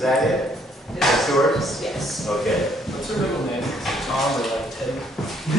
Is that it? That's yours? Yes. Okay. What's her middle name? Is it Tom or like Ted?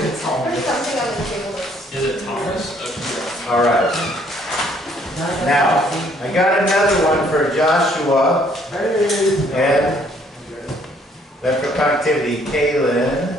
It's all. There's something on the table that's. Is it Thomas? Okay. All right. Now, I got another one for Joshua and then for connectivity, Kalen.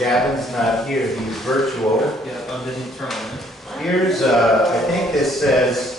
Gavin's not here, he's virtual. Yeah, I didn't turn it. Here's, uh, I think this says,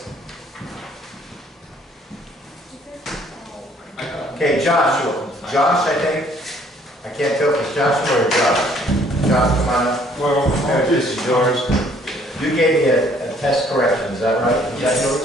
I got it. Okay, Joshua. Josh, I think. I can't tell if it's Joshua or Josh. Josh, come on up. Well, There, This is yours. You gave me a, a test correction, is that right? Is that Yes. yours?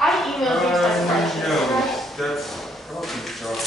I emailed you test Uh, questions, no, right? that's probably Josh.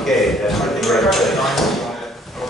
Okay, that's what the right thing. Oh,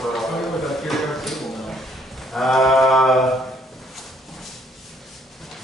yeah, that periodic table now. Uh,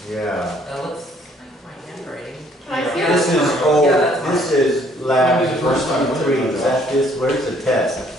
yeah. That looks like my handwriting. Can I see Yeah. This is old, Yeah, that's fine. This is lab Maybe the one, first time two, three, is that. that this, where's the test?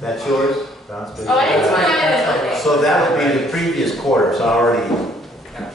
That's yours? Don's Oh, I didn't That's see my- mine that's in my- the So that would be the previous quarter, so I already,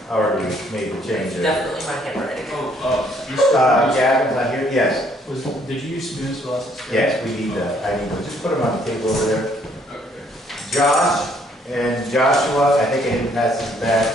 already made the change It's there. definitely my handwriting. Oh, uh, you still- Uh, Gavin's not here, yes, Was, did you use spoons for last yes, we need that, I need to, just put them on the table over there. Okay. Josh and Joshua, I think I didn't pass this back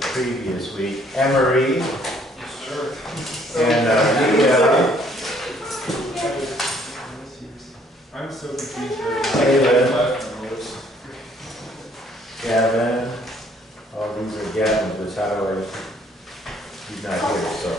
the previous week. Emery Yes, sir. and uh, Leah, I'm so confused. right Taylor. Gavin. Oh, these are Gavin's, which how do I, he's not here, so.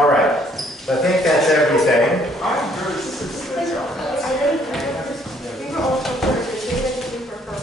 All right, so I think that's everything. I'm good. I didn't, we were all so sort of, she didn't anything for her.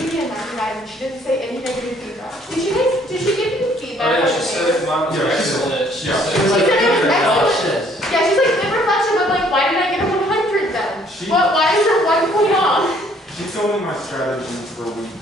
She didn't have that, and she didn't say any negative feedback. Did she, make- did she give you Oh, feedback? Yeah, she said, mom, Yeah, she excellent. She yeah. said- She said it excellent. Yeah, she's like, good reflection, but like, why did I get a one hundred then? She- What, why is there one point off? She told me my strategies were weak.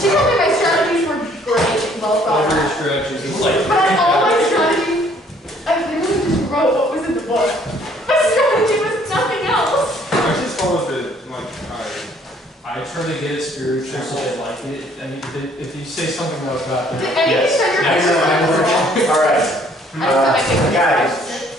She told me my strategies were great, and well thought Whatever your strategies, like. But on all my strategies, I literally just wrote what was in the book. My strategy was nothing else. I just followed the, like, I, I try to get it spiritual so they like it. I mean, if, if you say something about God, Did then any of you yes. send your I know, I know. All right, I just thought I'd guys.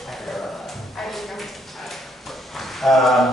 I forgot about that. I didn't know. Um,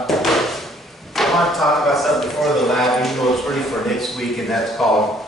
I want to talk about something before the lab, even though it's ready for next week, and that's called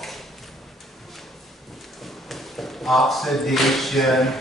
oxidation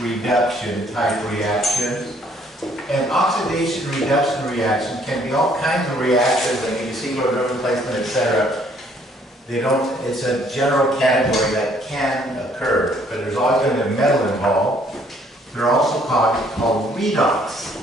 reduction type reactions. And oxidation reduction reaction can be all kinds of reactions, I you see where replacement, et cetera. They don't, it's a general category that can occur, but there's always going to be metal involved. They're also called, called redox,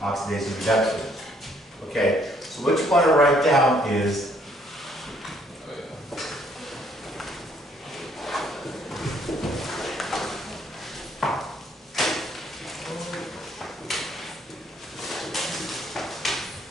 oxidation reduction. Okay, so what you want to write down is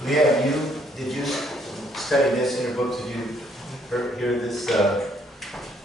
Leah, you, did you study this in your book? Did you hear this? uh,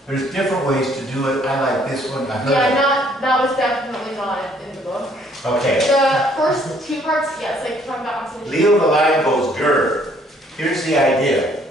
There's different ways to do it. I like this one. I heard Yeah, it. not, that was definitely not in the book. Okay. The first two parts, yes, like talking about oxidation. Leo the line goes GER. Here's the idea.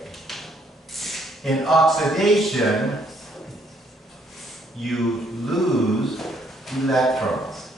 In oxidation, you lose electrons.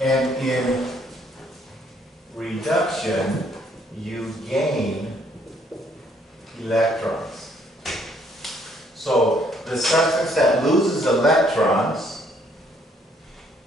And in reduction, you gain electrons. So the substance that loses electrons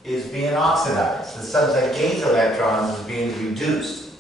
is being oxidized. The substance that gains electrons is being reduced.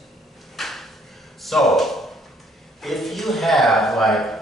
So, if you have like,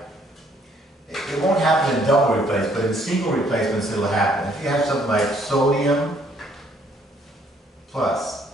it won't happen in double replacement, but in single replacements it'll happen. If you have something like sodium plus,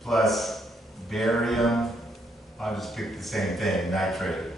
plus barium, I'll just pick the same thing, nitrate.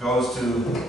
Goes to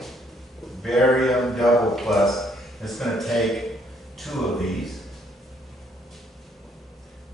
barium double plus, it's gonna take two of these,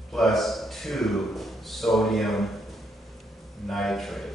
plus two sodium nitrate.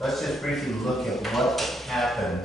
Let's just briefly look at what happened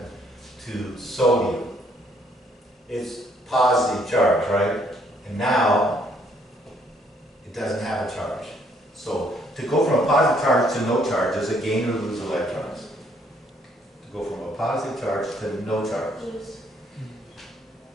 to sodium. It's positive charge, right? And now, doesn't have a charge. So, to go from a positive charge to no charge is a gain or lose electrons. To go from a positive charge to no charge. Lose.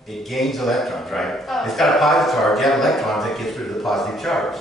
It gains electrons, right? Oh. It's got a positive charge, you have electrons that gets rid of the positive charge.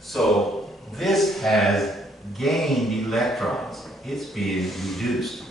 So this has gained electrons, it's being reduced.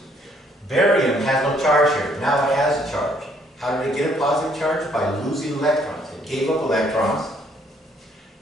Barium has no charge here, now it has a charge. How did it get a positive charge? By losing electrons. It gave up electrons.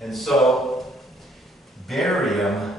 And so barium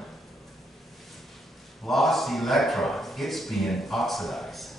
lost electrons, it's being oxidized.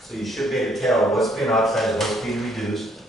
So you should be able to tell what's being oxidized, what's being reduced.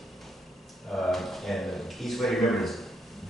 Uh, And the easiest way to remember is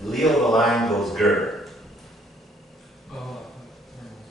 Leo the line goes Gerd.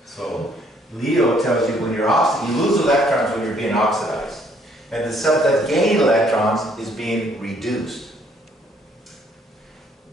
So Leo tells you when you're oxi, you lose electrons when you're being oxidized. And the stuff that gain electrons is being reduced.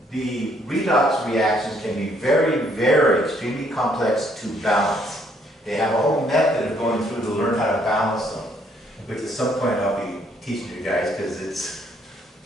The redox reactions can be very, very extremely complex to balance. They have a whole method of going through to learn how to balance them, which at some point I'll be teaching you guys because it's,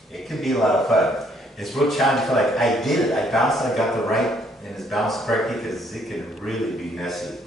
it can be a lot of fun. It's real challenging, feel like I did it, I balanced, I got the right, and it's balanced correctly because it can really be messy.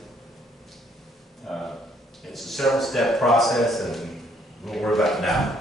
Uh, It's a several step process and we won't worry about it now.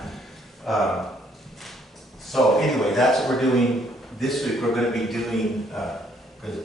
Um, So anyway, that's what we're doing this week. We're gonna be doing, uh, 'cause-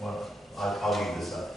well, I'll, I'll leave this up.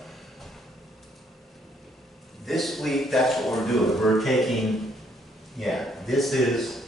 This week, that's what we're doing. We're taking, yeah, this is,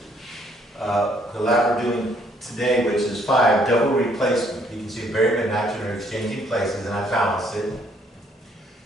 uh, the lab we're doing today, which is five, double replacement. You can see barium and nitrogen are exchanging places and I balanced it.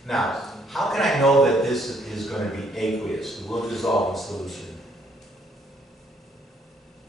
Now, how can I know that this is going to be aqueous, it will dissolve in solution?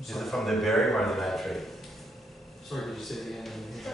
Is it from the barium or the nitrate? Sorry, did you say the end?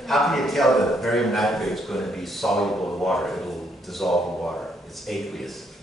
How can you tell that barium nitrate is going to be soluble in water, it'll dissolve in water, it's aqueous?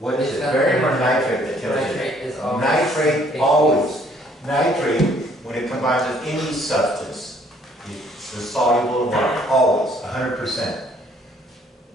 What is it, barium or nitrate that tells you? Nitrate is always. Nitrate aqueous. always, nitrate, when it combines with any substance, it's soluble in water, always, hundred percent.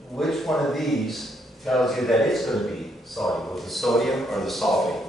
Which one of these tells you that it's gonna be soluble, the sodium or the sulfate?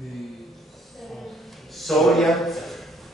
The. Sodium,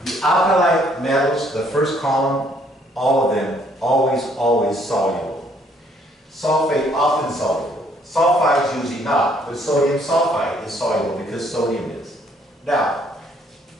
the alkali metals, the first column, all of them, always, always soluble. Sulfate, often soluble. Sulfide's usually not, but sodium sulfide is soluble because sodium is. Now,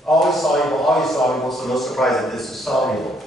always soluble, always soluble, so no surprise that this is soluble.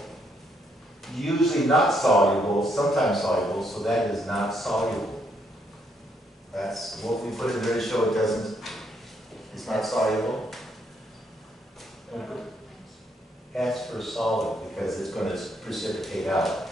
Usually not soluble, sometimes soluble, so that is not soluble. That's what we put in there to show it doesn't, it's not soluble. That's for solid, because it's gonna precipitate out.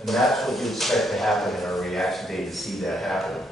And that's what you expect to happen in our reaction day, to see that happen.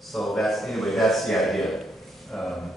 So that's, anyway, that's the idea. Um,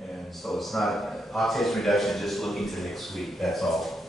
And so it's not, oxidation reduction just looking to next week, that's all.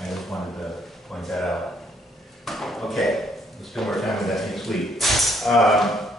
I just wanted to point that out. Okay, we'll spend more time with that next week. Um,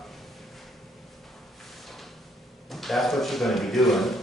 That's what you're gonna be doing.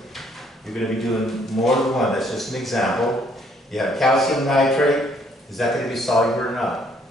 You're gonna be doing more than one, that's just an example. You have calcium nitrate, is that gonna be soluble or not?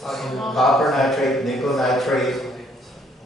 Copper nitrate, nickel nitrate,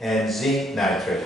and zinc nitrate.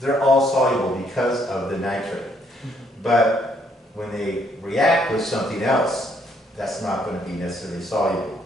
They're all soluble because of the nitrate. Mm-hmm. But when they react with something else, that's not gonna be necessarily soluble.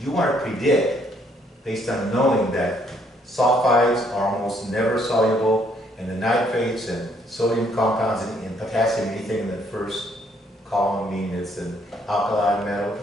You wanna predict, based on knowing that sulfides are almost never soluble, and the nitrates and sodium compounds and and potassium, anything in the first column, mean it's an alkali metal,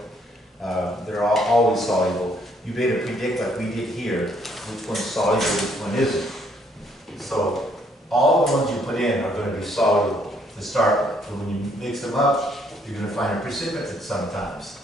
uh, they're all always soluble. You better predict like we did here, which one's soluble, which one isn't. So all the ones you put in are gonna be soluble to start with. But when you mix them up, you're gonna find a precipitate sometimes.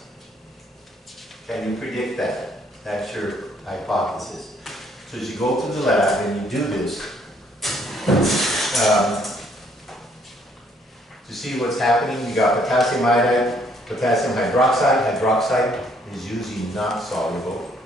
Can you predict that? That's your hypothesis. So as you go through the lab and you do this, um, to see what's happening, you got potassium iodide, potassium hydroxide, hydroxide is usually not soluble.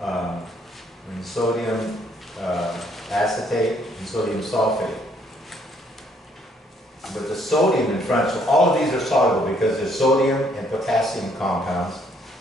Um, and sodium uh, acetate and sodium sulfate. But the sodium in front, so all of these are soluble because they're sodium and potassium compounds.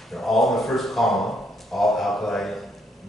They're all in the first column, all alkali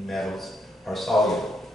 metals are soluble.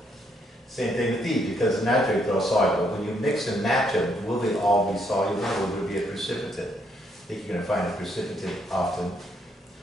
Same thing with these, because they're all soluble. When you mix and match them, will they all be soluble or will there be a precipitate? I think you're gonna find a precipitate often.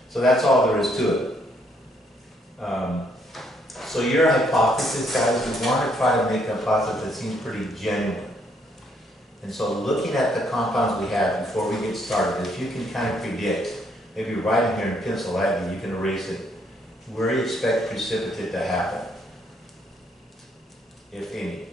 So that's all there is to it. Um, So your hypothesis, guys, we want to try to make a hypothesis that seems pretty genuine. And so looking at the compounds we have before we get started, if you can kind of predict, maybe right in here in pencil, lightly, you can erase it, where you expect precipitate to happen, if any.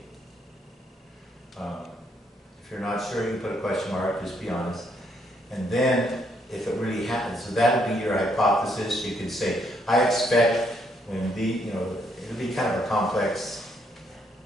Um, If you're not sure, you can put a question mark, just be honest. And then, if it really happens, so that'll be your hypothesis, you can say, I expect when the, you know, it'll be kind of a complex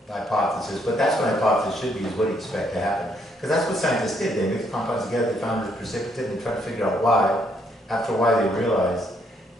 hypothesis, but that's what hypothesis should be, is what you expect to happen? Because that's what scientists did, they mixed compounds together, they found the precipitate, and they tried to figure out why. After a while, they realized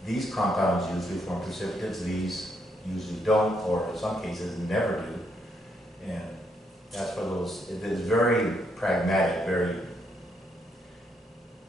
these compounds usually form precipitates, these usually don't, or in some cases, never do. And that's what those, it is very pragmatic, very,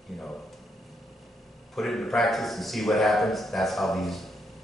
you know, put it into practice and see what happens, that's how these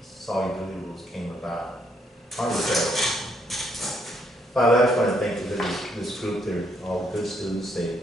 solubility rules came about. Arbitrary. But I just want to thank this, this group, they're all good students, they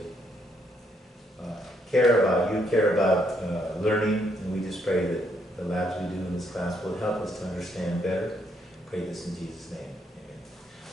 uh, care about, you care about uh, learning, and we just pray that the labs we do in this class will help us to understand better. Pray this in Jesus' name.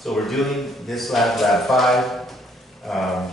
So we're doing this lab, lab five. Um,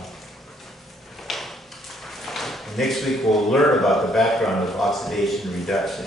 Next week, we'll learn about the background of oxidation reduction.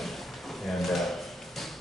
And uh,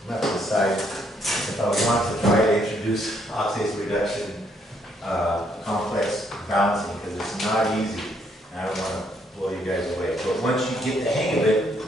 I'm to decide if I want to try to introduce oxidation reduction uh, complex balancing, because it's not easy. and I don't want to blow you guys away. But once you get the hang of it,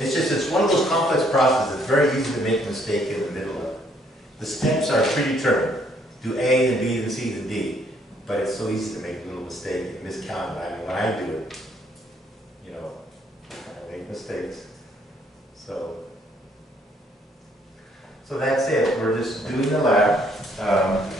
it's just, it's one of those complex processes, it's very easy to make a mistake in the middle of. The steps are predetermined. Do A and B and C and D. But it's so easy to make a little mistake and miscount. I mean, when I do it, you know, I make mistakes. So, so that's it. We're just doing the lab. Um,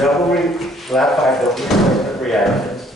Double re, lab five, double replacement reactions.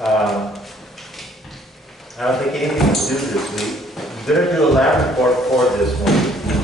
Um, I don't think anything to do this week. I'm gonna do a lab report for this one.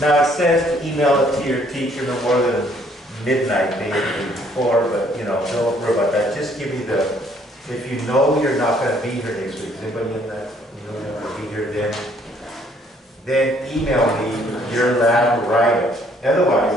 Now, it says to email it to your teacher no more than midnight, maybe before, but, you know, don't worry about that. Just give me the, if you know you're not gonna be here next week, is anybody in that, you know you're not gonna be here then? Then email me your lab write-up. Otherwise,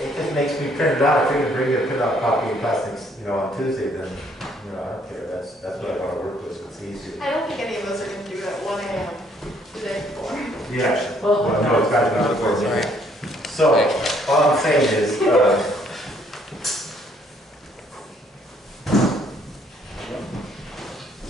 it just makes me print it out. If you're gonna bring a print out copy in plastics, you know, on Tuesday, then, you know, I don't care. That's, that's what I wanna work with, it's easier. I don't think any of us are gonna do it at one AM the day before. Yeah. Well, Well, no, it's got to be before midnight. So, all I'm saying is, uh,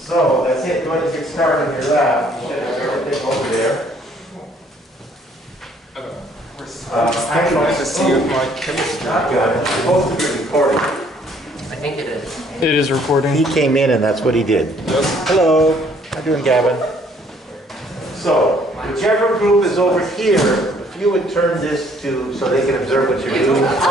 so that's it, go ahead and get started in your lab, you should have everything over there. Uh, I'm trying to see if my chemistry. not good, supposed to be recorded. I think it is. It is recording. He came in and that's what he did. Yes. Hello, how you doing, Gavin? So, whichever group is over here, if you would turn this to, so they can observe what you're doing.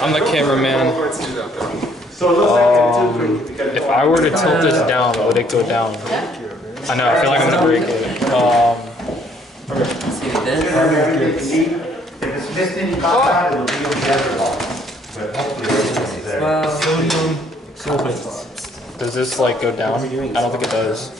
I'm the cameraman. Let's do that then. So it looks like a two, three. If I were to tilt this down, would it go down? I know, I feel like I'm gonna break it. Um, See what this? Everything you need. If it's missing any compound, it'll be on the other box. But hopefully everything's there. Well, does this like go down? I don't think it does.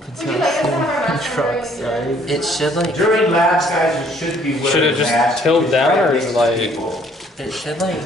Would you like us to have our master during it should like, During labs, guys, you should be wearing Should it just tilt down, or is it like- people. it should like,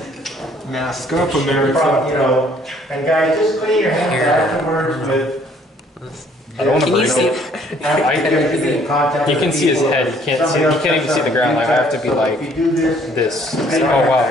Mask up, America. You know, and guys, just clean your hands afterwards with. I don't wanna can you break see? it. After I- you get in contact You can see his head, you can't see- you can't even see the ground, like, I have to be like If you do this, This. Oh wow.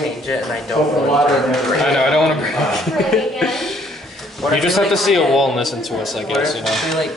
Change it and I don't and want water and to. everything. I know, I don't wanna break Try again. What You if just we, have to like, see a put it- wall and listen to us, I What guess, if you know? we like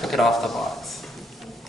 took it off the box?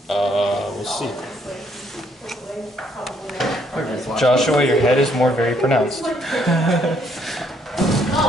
Uh, we'll see. Hopefully, probably not. Or just watch Joshua, your head is more very pronounced. No,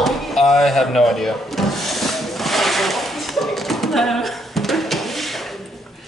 we need I have no idea.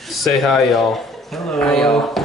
Say hi, y'all. Hi, y'all.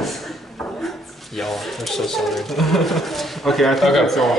Y'all, we're so sorry. Okay, I think Okay. that's all.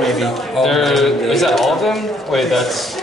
Maybe. There, is that all of them? Wait, that's,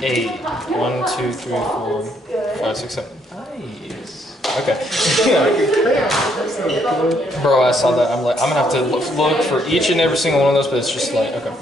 eight. One, two, three, four, five, six, seven. Nice. Okay. Bro, I saw that. I'm like, I'm gonna have to look, look for each and every single one of those, but it's just like, okay.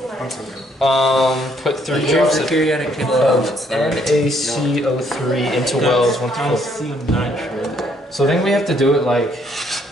Um, put three drops of periodic table of NaCO3 into wells one through four. calcium nitrate. So I think we have to do it like,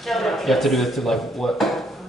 you have to do it through like what,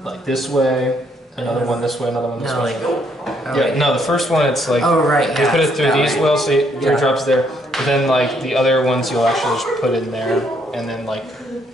like this way, another one this way, another one this No, way. like. oh, Yeah, wait. no, the first one it's like Oh, right. you yeah, put it through that these way. wells, so you, three Yeah. drops there. But then like the other ones you'll actually just put in there, and then like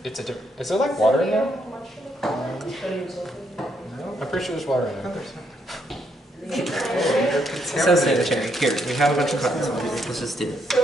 it's a different. Is there like water in there? I'm pretty sure there's water in there. So sanitary. Here, we have a bunch of cards. Let's just do it.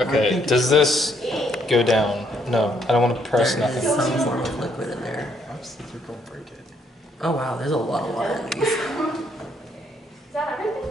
Okay, does this go down? No, I don't want to press There is nothing. some form of liquid in there. You're gonna break it. Oh wow, there's a lot of water in these. Is that everything?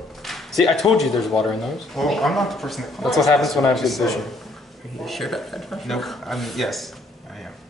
See, I told you there's water in those. Well, I'm not the person that. That's what happens when I have big vision. Are you sure about that? Josh? No, I'm, yes, I am.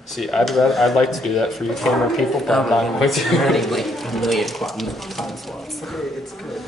See, I'd rather, I'd like to do that for you camera people, but I'm Oh not going to. I'm running like a million quantum time slots. Okay, it's good.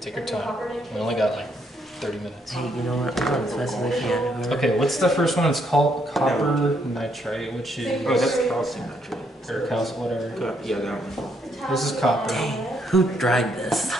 Take your time. We only got like 30 minutes. Hey, you know what? We're on as fast as we can. Okay, what's the first one? It's called copper nitrate, which is Oh, that's calcium nitrate. or calcium, whatever. Yeah, that one. This is copper. Who dried this?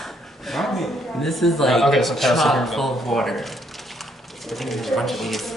Not me. This is like Uh, okay, so calcium, chock here we go. full of water. I think there's a bunch of these.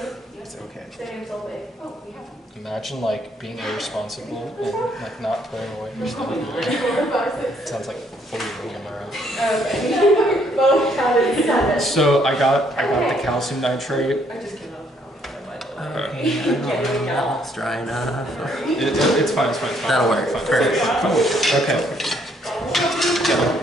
It's okay. Their all big. Oh, we have Imagine like being irresponsible and like not throwing away your stuff. four, five, six. Sounds like fully ringing around. Okay. Both counted seven. So I got I got the calcium nitrate. I just came out of uh, Okay, I don't know. That dry enough. It, it- it's fine. It's fine. It's fine. That'll work. Fine. Perfect. Okay.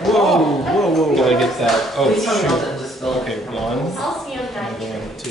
Whoa, whoa, whoa! Gotta get that. Oh Please tell me shoot. that just fell. Okay, one. I'll see him next. going two.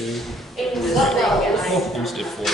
Used it four.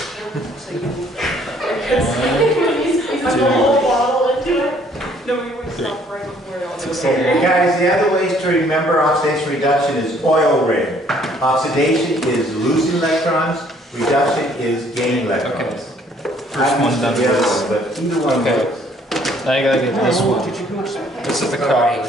He's put a whole bottle into it. No, we would Three. stop right it all. Guys, the other ways to remember oxidation reduction is oil rig. Oxidation is losing electrons, reduction is gaining electrons. Okay. First one done. The other one, But either one Okay. works. Now you gotta get this one. This is the copper.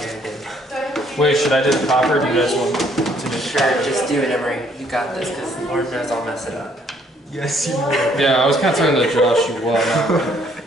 Wait, should I do the copper? Do you guys want? Sure, just do it, Emery. You got this, because Lord knows I'll mess it up. Yes, you know. Yeah, I was kind of talking to Josh. You what?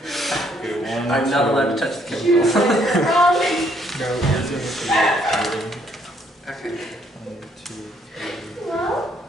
Okay, one, I'm not two, allowed to touch the chemical. No, yours is okay. one, two, three. Well,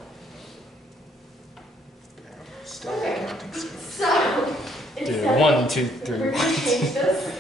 still counting stuff. so. Dude, seven. one, We're gonna change this.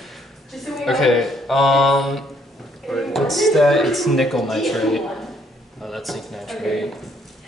Just so we know. Okay, um, what's that? It's nickel nitrate. One. That's zinc nitrate.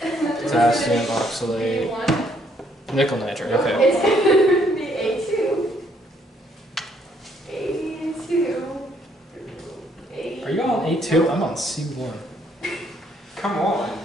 Potassium oxalate. Nickel nitrate. Okay. It's gonna be A two. A two. A. Are you on A two? I'm on C one. Come on.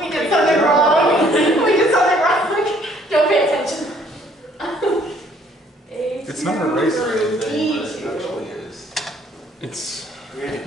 We did something wrong. We did something wrong. Don't pay attention. A It's not a race or two, anything, but it two. actually is. It's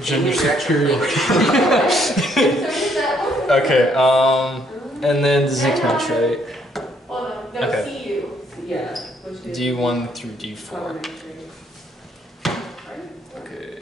gender superiority. So is that one? Okay, um, and then zinc nitrate. Oh, no, no, Okay. CU. Yeah. which is D one through D four. elementary. Okay.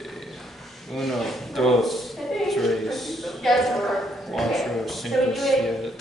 Uno, dos, I think. tres, Yes, we're. cuatro, So cinco, we do it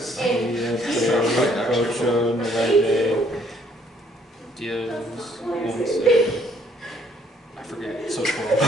siete, in. siete, ocho, nueve, diez, once. I forget. So twelve.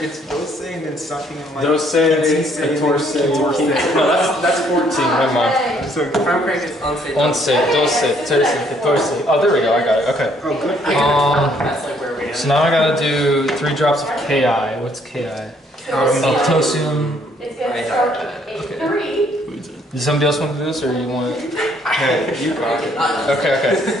It's those saying and something in like. Doce, catorce, quince. No, that's that's fourteen. Never mind. Okay. So, If I'm correct, it's unsafe. Once, doce, trece, catorce. Oh, there we go. I got it. Okay. oh, good. Um. That's like where we So now I gotta do three drops of KI. What's KI? Oh, Potassium. It's gonna I start got three. Does somebody else want to do this, or you want? Hey, you got it. Okay, okay.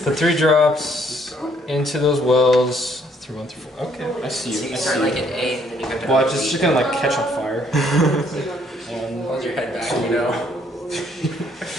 The three drops into those wells through one through four. Okay, I see So you. you I start see like you. at A and then you go down Well, it's just, just gonna like catch on fire. Hold your head back, you know. the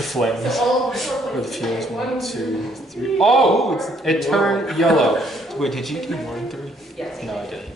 flames. So Or the fuse. One, two, three. Oh, it's, it turned yellow. Wait, did you do more than three? Yes. No, I didn't.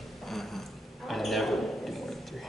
I never do more than three.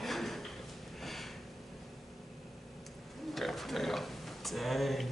Okay, there you go. Dang.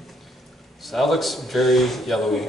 So that looks very yellowy.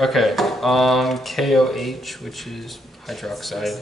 Okay, um, KOH, which is hydroxide.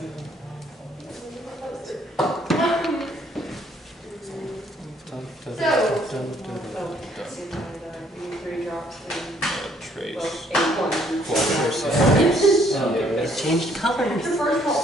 So, It changed colors.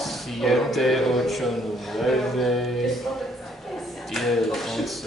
Siete, ocho, nueve, diez, once.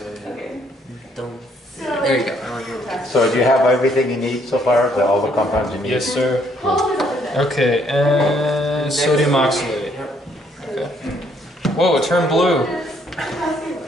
Don't. So. There you go. I like it. So do you have everything you need so far, the- all the compounds you need? Yes, sir. Hold it up in there. Okay, and sodium oxalate. Okay. Whoa, it turned blue.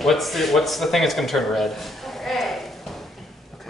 What's the what's the thing that's gonna turn red? Alright,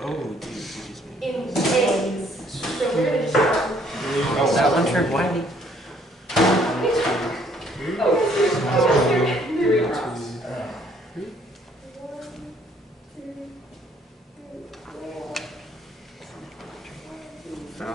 Oh, dude, you just made. in A's. So we're gonna just. Oh, That one turned white.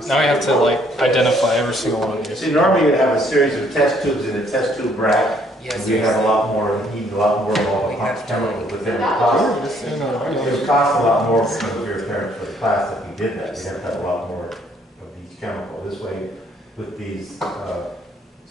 Now we have to like identify every single one of these. See, normally you'd have a series of test tubes in a test tube rack. Yes, and You have a lot more, need a lot more of all the We have to- chemicals within the cost. It would cost a lot more for your parents for the class if you did that. You have to have a lot more of each chemical. This way, with these, uh,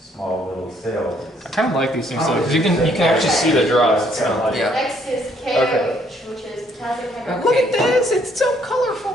small little cells. I kind of like these things though, because you can you can actually see the dry. It's kind of like. Yeah. Next is KOH, which is potassium hydroxide. Look at this! It's so colorful.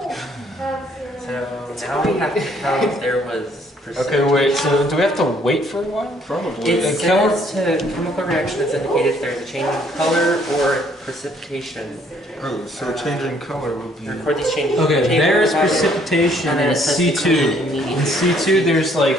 So now we have to tell if there was Okay, wait. So do we have to wait for a while? Probably. It And says to chemical reaction that's indicated if there is a change in color or precipitation. Oh, so changing color would be. Record these changes. in the Okay, there's precipitation in C two. In. C two, there's like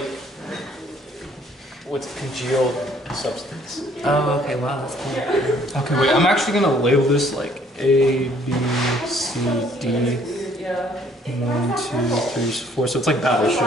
what's congealed substance. Oh, okay. Wow, that's cool. Okay, wait. I'm actually gonna label this like A, B, C, D. One, two, three, four. So it's like battleship.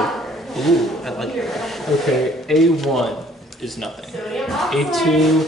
Ooh, I like it. Okay, A one is nothing. A2,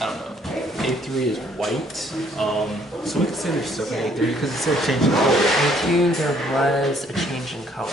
I don't know. A three is white. Um, So we could say there's stuff in A3 because it said changing color. A2, there was a change in color.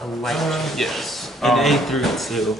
A light change. yes. In Um, A3 too.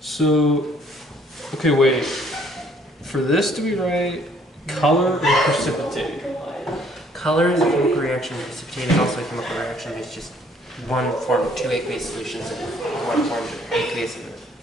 So, okay, wait. For this, to be right, color or precipitate? Color is a chemical reaction. Precipitate is also a chemical reaction. It's just one form of two aqueous solutions and one form of aqueous.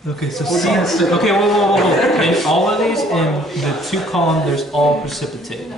Okay, so C instead. Okay, whoa, whoa, whoa, whoa. In all of these, in the two column, there's all precipitate.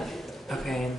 Okay.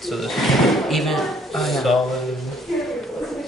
So this is Even. Oh yeah. solid,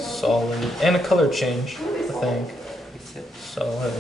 solid, and a color change, I think. Precipitate. Solid.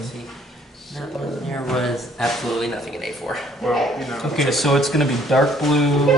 See, that one there was absolutely nothing in A4. Well, you know. Okay, so it's gonna be dark blue. I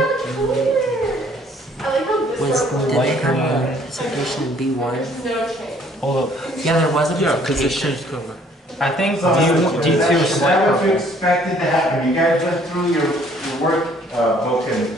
like how this Was one did they Light have green. precipitation in B1? There's. Hold up. Yeah, there was a Yeah, because it precipitation. changed color. I think D, D2 is That slight was purple. expected to happen. You guys went through your, your work, uh, book and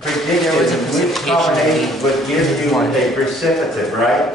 predicted There was a which precipitation combination would give you a precipitate, right?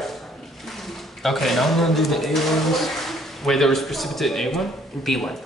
Okay, now I'm gonna do the A ones. Wait, there was precipitate in A1? B1.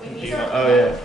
We need some- Oh, yeah.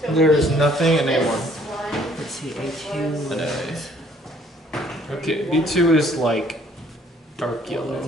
So There is nothing in A1. Let's see, A2. An A. Okay, B2 is like dark yellow.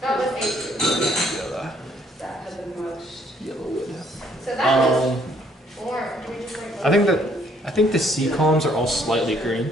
That was A two. Yellow. That has the most. Yellowwood. So that was Um, orange. We just like. I think that I think the C columns are all slightly green.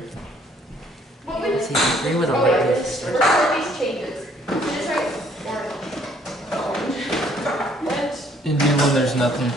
What would Let's see, B3 with a Oh, wait, light. this- we're starting these changes. So just write orange. Orange. In B1, there's nothing.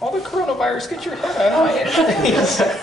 All the coronavirus, get your head out oh, of my So you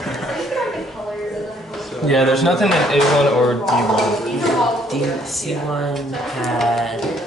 can write the colors and then. Yeah, there's nothing in A1 or D1. These are all. D, C1 had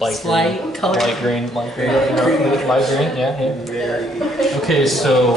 Light slight green. color. Light green, light green, no, light green, yeah, yeah. Okay, so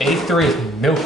A3 is milky.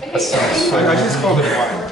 Okay, sounds so- I, I just called it white.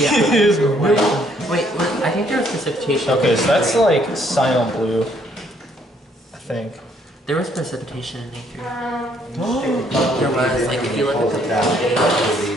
Yeah. It is milky. Wait, what, I think there was precipitation. Okay, so that's like cyan blue. I think. There was precipitation in A3. Um, There was, like, if you look at the page,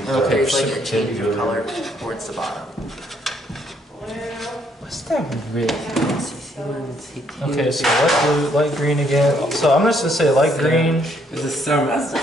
Okay, there's like a change of color towards the bottom. What's that red? Okay, so light blue, light green again. So I'm just gonna say light green. This is so messed up.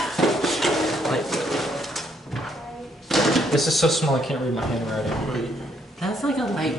Light blue. This is so small I can't read my handwriting. That's like a light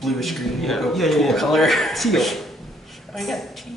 bluish green. Yeah, yeah, yeah. yeah. color. Teal. I got T.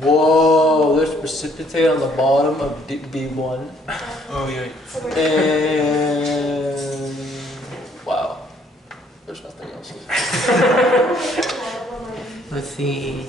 Whoa, there's precipitate on the bottom of D- B1. Oh yeah. And wow, there's nothing else. Let's see.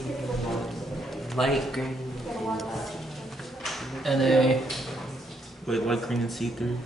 Light green. NA. Wait, light green and see-through?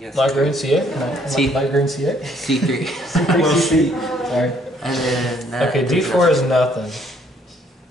Yes. Light green C8? Can Light green C8? C3. Well, see. Sorry. And then that Okay, D4 is nothing.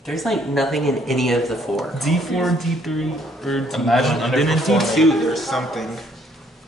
There's like nothing in any of the four. D4, D3, or D1. Imagine then in. D2, there's something.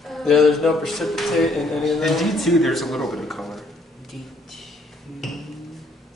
Yeah, there's no precipitate in any of them. In. D2, there's a little bit of color. D2.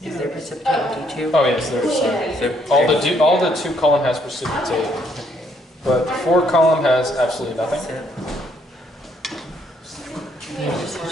Is there precipitate in D2? Oh yes, there's. Sorry. All the do, all the two column has precipitate, but the four column has absolutely nothing.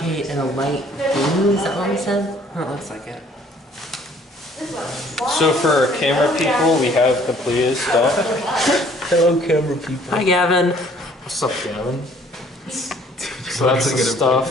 So, and a light blue. Is that what we said? Huh, it looks like it. So for our camera people, we have completed stuff. Hello, camera people. Hi, Gavin. What's up, Gavin? So that's the stuff.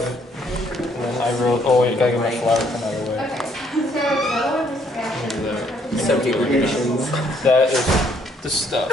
And then I wrote. Oh wait, gotta give him a flower from out of the way. Okay, so another one is reaction. Maybe that. Subject gradations. That is the stuff.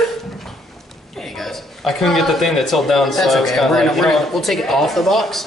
Hey guys. I couldn't get the thing that's tilted down, so That's I was okay. kind We're of gonna, like, you we're know. gonna, we'll take it off the box,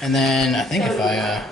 and then I think if I uh,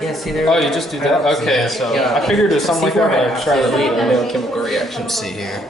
Yeah, see there. Oh, you just do that? Okay, so I figured it was something like that, but I tried to leave it. chemical reaction. Let's see here.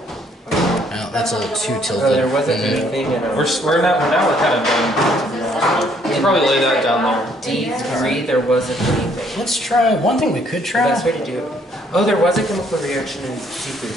No, that's a little too tilted. Oh, there wasn't Mm. anything in We're, a s- we're now, now we're kind of done. We should probably lay that down there. D3. There wasn't anything. Let's try one thing we could The best way to do it. Oh, there was a chemical reaction in C3,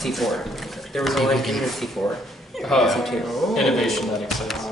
C4. There was a light green in C4. Oh, C2. innovation that excites.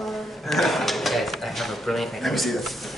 Guys, I have a brilliant idea. Let me see this.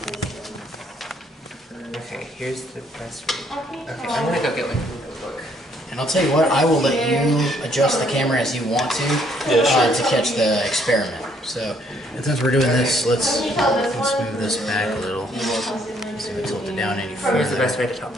Okay, here's the best way. Okay, I'm gonna go get like a notebook. And I'll tell you what, I will let you adjust the camera as you want to Yeah, sure. uh, to catch the experiment. So, and since we're doing this, let's, let's move this back a little. See if we tilt it down any further. Here's the best way to tell.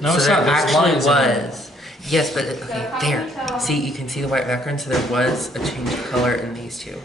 No, so it's there not. There's actually lines in there. was. Yes, but okay, there. See, you can see the white background, so there was a change of color in these two.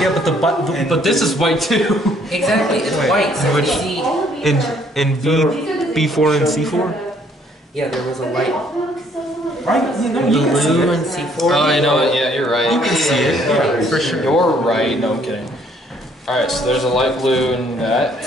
Yeah, but the, but, the, but this is white too. Exactly, it's white, so which- see. In, in B, B4 and C4? Yeah, there was a light Right, you know, you can see blue it. in C4. Oh, I know what? Yeah, you're right. You can see it. For sure. You're right. No, I'm kidding. All right, so there's a light blue in that.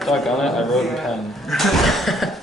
Doggone it, I wrote in pen.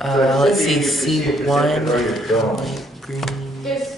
Uh, let's see, C1, light green. There's,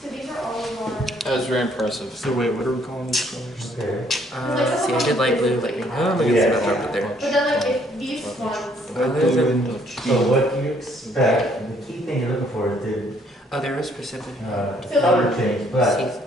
so these are all of our. That was very impressive. So wait, what are we calling these colors? Uh, see, I did light blue, light green. Oh, maybe it's about up there. But then like if these ones, Other than, So what do you expect, the key thing you're looking for is the, oh, there was precipitate. uh, color change, but See,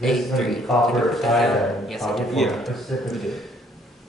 this is gonna be A3. Copper put that Yes, I copper did. Yeah. precipitate.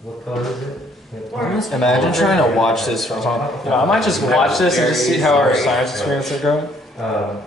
What color is it? Imagine trying to watch this from home. You know, I might just watch this and just see how our science experience is going. Um,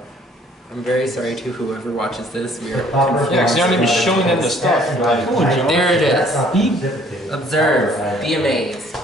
I'm very sorry to whoever watches this. We are copper Yeah, 'cause you're not even showing them the stuff. Like, not- There it that's is. Observe. Be amazed.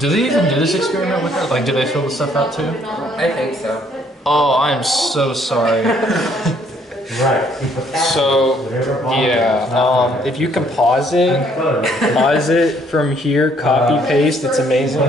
Do they even do this experiment with it? Like, do they fill the stuff out too? I think so. Oh, I am so sorry. Right. So, yeah, um, if you can pause it, pause it from here, copy, paste, it's amazing.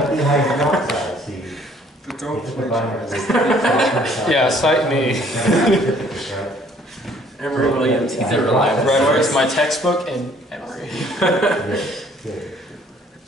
Monthly hydroxide, see. But don't It's a play binder. Yeah, cite me. Emory Williams, he's a reliable Reference my textbook and Emory.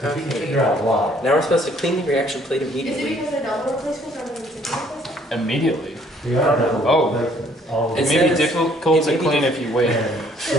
If you can figure out why. Now we're supposed to clean the reaction plate is it immediately. because of double replacements or because it's a replacement? Immediately. They are double Oh. replacements, all of It them. may be says- difficult it may to be clean if you wait. And so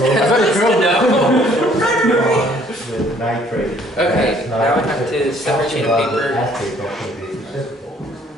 no. with nitrate. Okay, that's now not I have to separate sheet of calcium paper. acetate don't contain precipitable.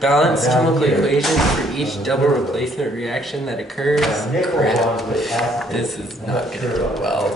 Balanced Down chemical here. equations for each double replacement reaction that occurs. Crap. bonds with acetate. This is not gonna Zero. go well.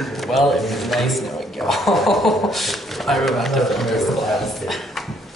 It's. Well, it was nice knowing y'all. I'm about to film this class.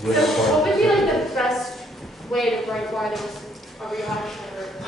With So what would be like the best way to write why there was a reaction?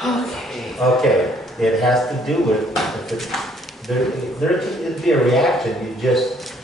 Okay. Okay, it has to do with, if it, there, there, it'd be a reaction, you just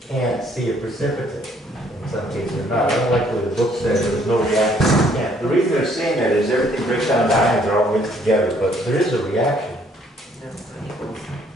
can't see a precipitate in some cases or not. I don't like what the book says, there's no reaction, you can't. The reason they're saying that is everything breaks down to ions, they're all mixed together, but there is a reaction.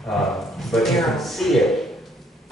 Uh, But you can see it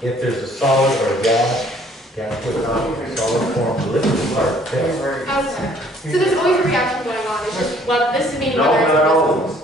if there's a solid or a gas, gas put on a solid form, liquid is hard. Okay. So there's always a reaction going on, it's just, well, this is meaning No, whether it's. not reversible. always.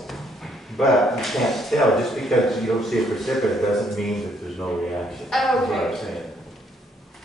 But you can't tell, just because you don't see a precipitate doesn't mean that there's no reaction. Oh, Is what I'm okay. saying.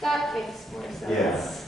That makes more sense.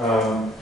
Yeah. Um,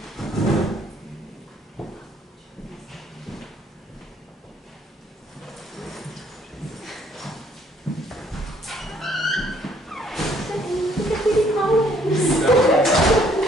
Look at pretty colors.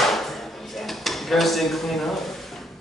You guys didn't clean up.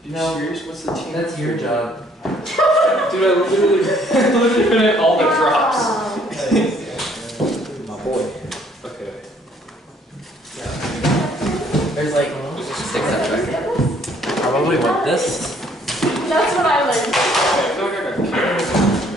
You No. serious? What's the team? That's your job. Dude, I literally, literally put in all the drops. My boy. Okay. There's like six of them. Probably what this. That's what I learned. I feel like I got carrots.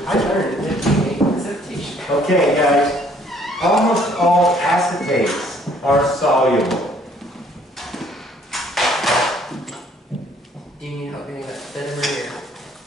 I learned it. Okay, guys, almost all acetates are soluble. Do you need help getting that fit in my ear?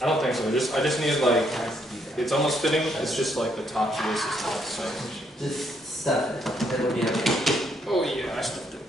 I don't think so. Just I just need like it's almost fitting. It's just like the top of this is not so. Just stuff it. It'll be okay. Oh yeah, I stuffed it.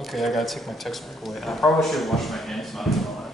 Okay, I gotta take my textbook away. I probably should have washed my hands. Not gonna lie.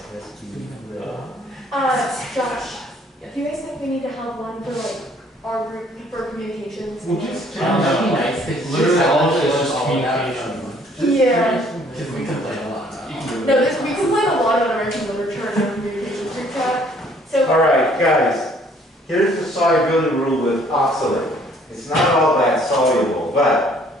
All right, guys, here's the solubility rule with oxalate. It's not all that soluble, but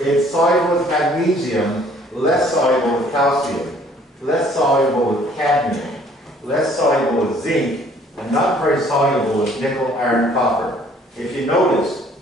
it's soluble with magnesium, less soluble with calcium, less soluble with cadmium, less soluble with zinc, and not very soluble with nickel, iron, copper. If you notice,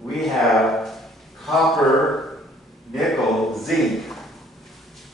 we have copper, nickel, zinc,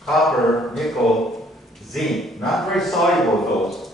copper, nickel, zinc, not very soluble those.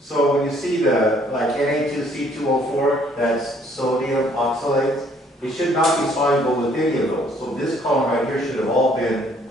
So when you see the, like Na2C2O4, that's sodium oxalate, it should not be soluble with any of those. So this column right here should have all been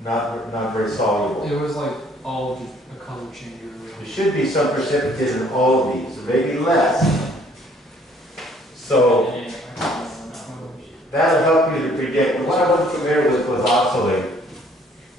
not, not very soluble. It was like all the color change. There should be some precipitate in all of these, maybe less. So that'll help you to predict. What I wasn't familiar with was oxalate.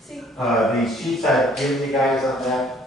see, Uh, the sheets I've given you guys on that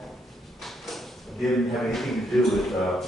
didn't have anything to do with, uh,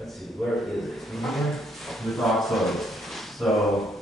let's see, where is it? In here? With oxalate. So.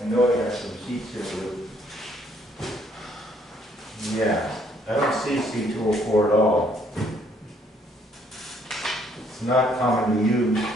I know I got some sheets here with. Yeah, I don't see C two oh four at all. It's not commonly used.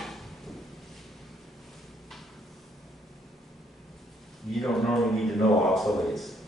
You don't normally need to know oxalates.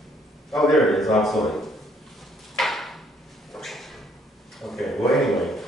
Oh, there it is, oxalate. Okay, well, anyway,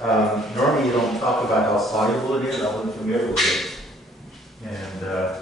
um, normally you don't talk about how soluble it is, I wasn't familiar with it. And, uh,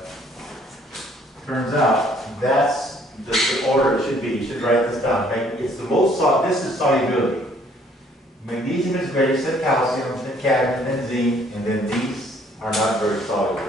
turns out, that's the, order it should be, you should write this down, it's the most sol, this is solubility. Magnesium is greatest at calcium, then cadmium, then zinc, and then these are not very soluble.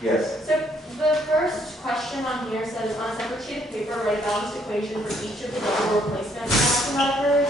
Yes? So the first question on here says, on a separate sheet of paper, write a balanced equation for each of the double replacement reaction levers.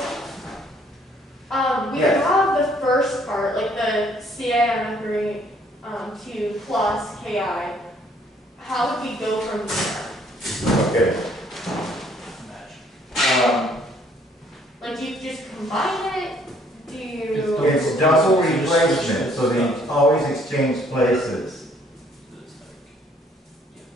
Um, we Yes. have the first part, like the CAM three, um, two plus KI. How would we go from there? Okay. Um, Like, do you just combine it? Do you? It's double replacement, so they always exchange places.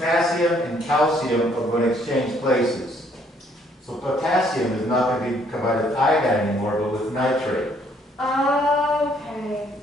Potassium and calcium are going to exchange places. So potassium is not going to be combined with iodine anymore, but with nitrate. Okay.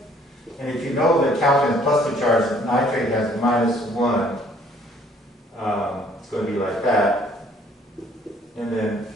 And if you know that calcium is plus two charge, nitrate has minus one, um, it's going to be like that. And then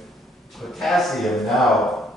potassium now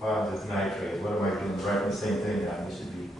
bonds with nitrate. What am I doing? Writing the same thing now. This should be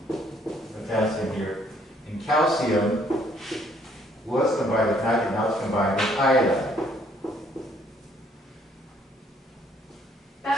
potassium here. And calcium was combined with nitrate, now it's combined with iodine.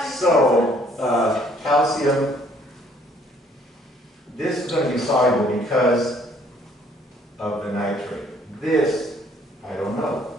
So, uh, calcium, this is going to be soluble because of the nitrate. This, I don't know.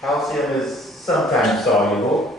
Calcium is sometimes soluble.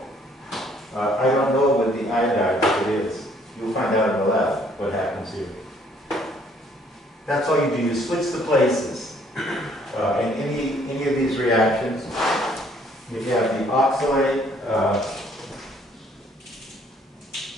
Uh, I don't know with the iodide it is. You'll find out in the lab what happens here. That's all you do, you switch the places. Uh, in any, any of these reactions, if you have the oxalate, uh,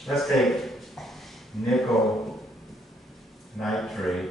Let's take nickel nitrate,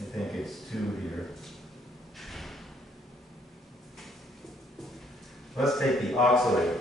I think it's two here. Let's take the oxalate.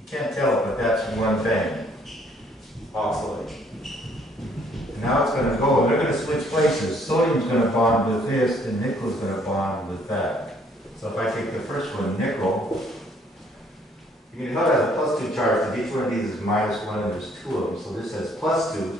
You can't tell but that's one thing, oxalate. Now it's gonna go, and they're gonna switch places, sodium's gonna bond with this, and nickel's gonna bond with that. So if I take the first one, nickel, you can tell it has a plus two charge, because each one of these is minus one, and there's two of them, so this has plus two.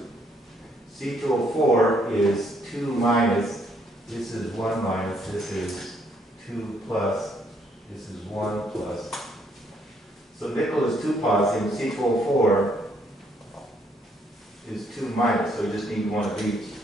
C two oh four is two minus, this is one minus, this is two plus, this is one plus. So nickel is two positive, C two oh four is two minus, so you just need one of each.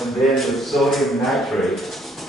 And then with sodium nitrate,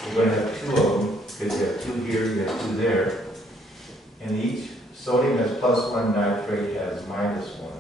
you're gonna have two of them, because you have two here, you have two there. And each sodium has plus one, nitrate has minus one.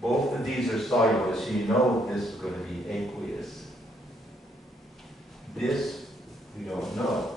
Both of these are soluble, so you know this is gonna be aqueous. This, we don't know.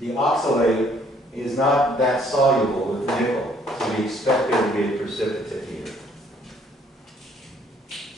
The oxalate is not that soluble with nickel, so we expect there to be a precipitate here.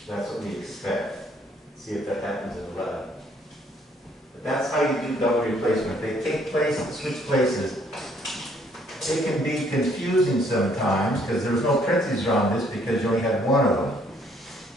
That's what we expect. See if that happens in the lab. But that's how you do double replacement. They take place, switch places. It can be confusing sometimes, because there's no parentheses around this because you only had one of them.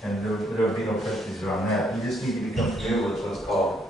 And there would be no parentheses around that. You just need to become familiar with what's called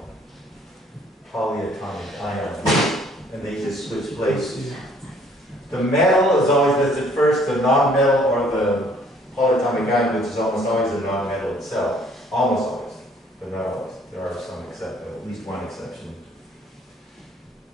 polyatomic ion. And they just switch places. The metal is always listed first, the non-metal or the polyatomic ion, which is almost always a non-metal itself. Almost always, but not always. There are some exceptions, at least one exception.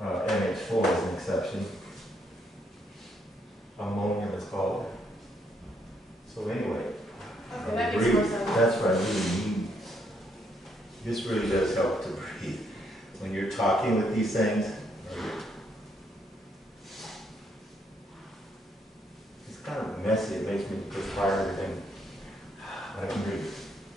Uh, NH4 is an exception. Ammonium is called. So anyway. Okay, that breathe. That's what I really need. This really does help to breathe. When you're talking with these things, or you're- it's kind of messy, it makes me perspire everything. I can read.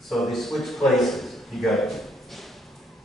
So they switch places. You got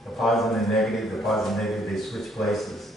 the positive and negative, the positive and negative, they switch places.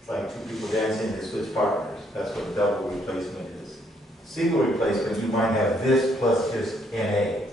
It's like two people dancing, they switch partners. That's what double replacement is. Single replacement, you might have this plus just NA.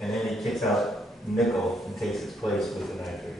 And then he kicks out nickel and takes its place with the nitrate.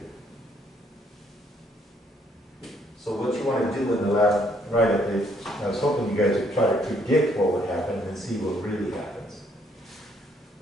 So what you want to do in the last right at the, I was hoping you guys would try to predict what would happen and see what really happens.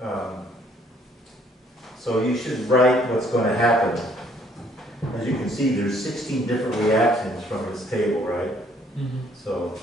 Um, So you should write what's going to happen. As you can see, there's 16 different reactions from this table, right? So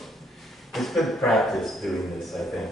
it's good practice doing this, I think.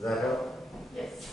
Does that help? Yes.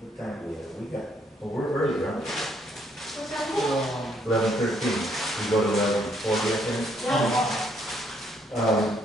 What time do we have? We got, well, we're early, aren't we? What's that? Eleven thirteen. We go to eleven forty, I think. Yeah. Um,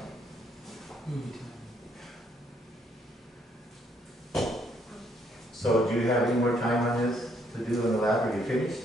So do you have any more time on this to do in the lab? Are you finished?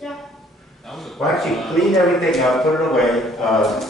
Yeah. That was a Why don't you clean everything up, put it away? Uh,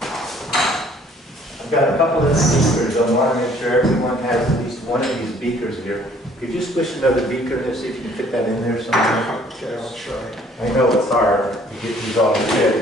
I've got a couple of speakers. I want to make sure everyone has at least one of these beakers here. Could you squish another beaker and see if you can fit that in there somewhere? Okay, I'll try. I know it's hard to get these all to fit.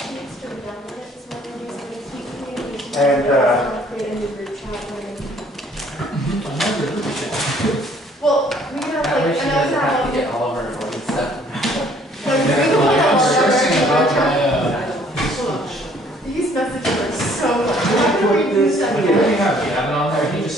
He needs to download it, so when we're using this, he can maybe- And, uh, Create a new group chat where they- Another group chat. Well, we can have That way like, she I know doesn't have to get all of our important stuff. Like, we can put I was all of our stressing about regular my, chat. uh, These messages are so much. How can we use them? I mean, we have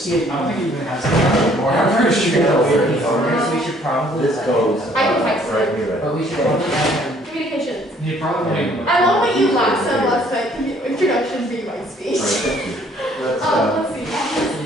Gavin on there, he just, I don't think he even has. I'm pretty sure. So we should probably. This goes uh, I can text right it. here. But we should probably have him. Communications. He probably won't. I love what you last said last night, introduction be my All right, speech. thank you. Let's, Um, uh, let's see.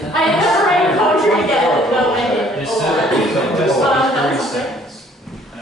I never write poetry again, no, I didn't. Just, Oh, I just Oh, like that's seconds.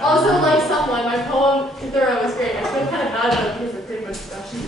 Also, like someone, my poem, Thorough was great, I feel kind of bad about it because it's pretty much discussion.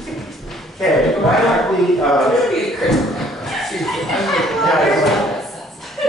Okay, why don't we, uh,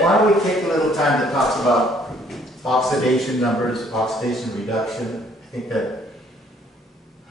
why don't we take a little time that talks about oxidation numbers, oxidation reduction? I think that,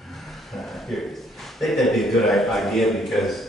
here. I think that'd be a good idea because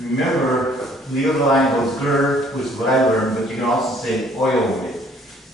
remember, Leoline Osgur was what I learned, but you can also say oil rig.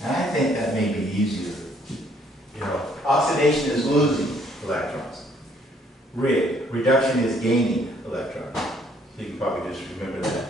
And I think that may be easier. You know, oxidation is losing electrons. Rig, reduction is gaining electrons. So you can probably just remember that.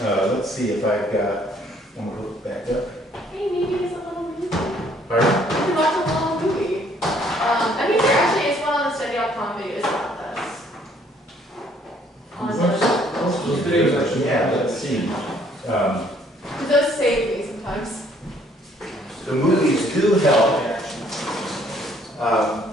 Uh, let's see if I've got, I'm gonna look back up. Hey, maybe it's a little movie. Pardon? You can watch a little movie. Um, I mean, there actually is one on the study.com videos about this. On the, Those videos actually. Yeah, let's see. Um, it does save me sometimes. the movies do help. Um,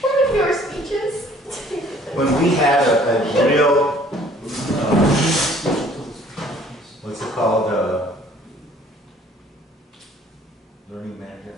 One of your speeches. When we had a, a real, uh, what's it called, uh, learning manager?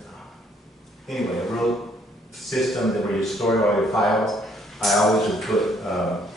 Anyway, a real system that where you store all your files, I always would put, um,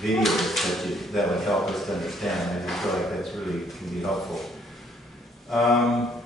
videos that you, that would help us to understand, I just feel like that's really, can be helpful. Um,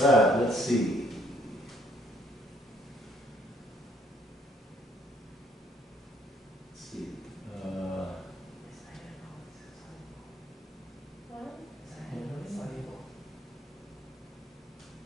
But, let's see. Let's see, uh, What?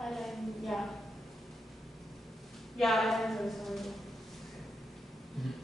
I didn't, yeah. Yeah, I didn't know so.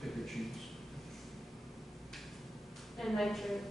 Pick or choose. And nitrate.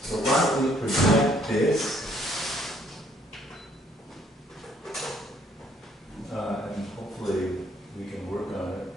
so why don't we present this? Uh, and hopefully we can work on it.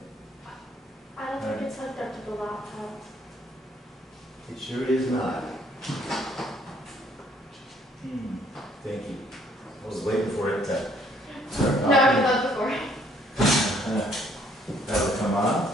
I don't think it's hooked up to the laptop. It sure is not. Hmm, thank you. I was waiting for it to No, I've done before. Uh, That'll come on.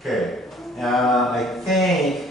Okay, uh, I think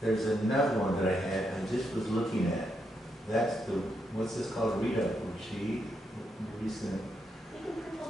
there's another one that I had, I just was looking at. That's the, what's this called, readout sheet? Recent.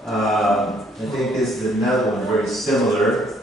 Um, I think this is another one very similar.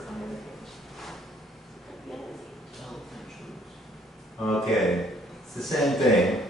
Okay, it's the same thing.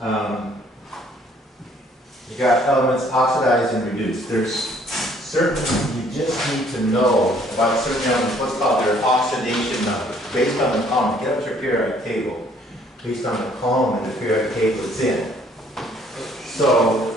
Um, You got elements oxidized and reduced. There's certain, you just need to know about certain elements, what's called their oxidation numbers, based on the column. Get up to your periodic table, based on the column and the periodic table it's in. So,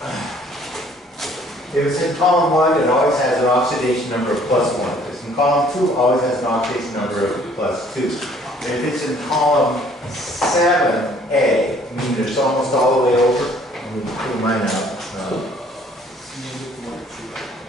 if it's in column one, it always has an oxidation number of plus one. If it's in column two, always has an oxidation number of plus two. And if it's in column seven A, I mean, it's almost all the way over, I'm gonna pull mine out. Uh,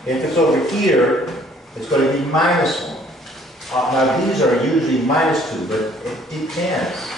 If it's over here, it's gonna be minus one. Uh, Now, these are usually minus two, but it depends.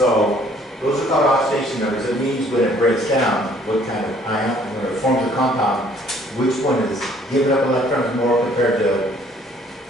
So, those are called oxidation numbers. It means when it breaks down, what kind of ion, when it forms a compound, which one is giving up electrons more compared to,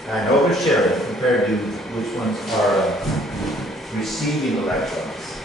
I oversharing compared to which ones are uh, receiving electrons.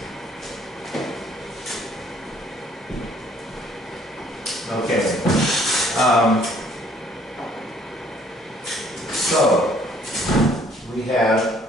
Okay. Um, So, we have,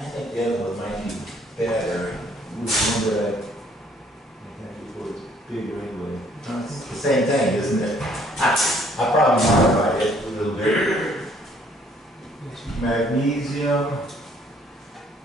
I think the other one might be better. Which one did I? I can't remember it's bigger anyway. It's the same thing, isn't it? I I probably modified it a little bit. Magnesium.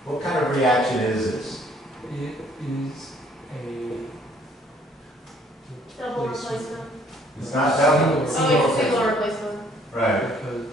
What kind of reaction is this? It is a. Double replacement. It's not double? Oh, it's oh, single replacement. Right. Because,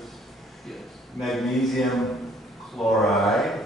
yes. Magnesium chloride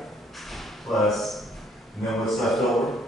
plus, and then what's left over?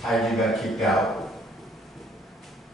Hydrogen. Got kicked out.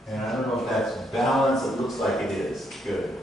And I don't know if that's balanced, it looks like it is, good.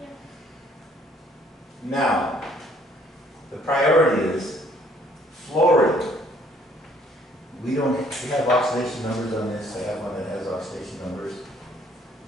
Yeah. Now, the priority is fluorine. We don't, we have oxidation numbers on this, I have one that has oxidation numbers.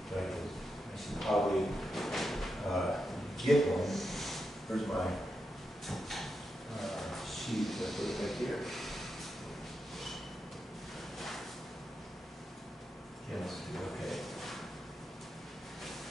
But I should probably, uh, get one. Where's my, sheet, I put back here. Chemistry, okay.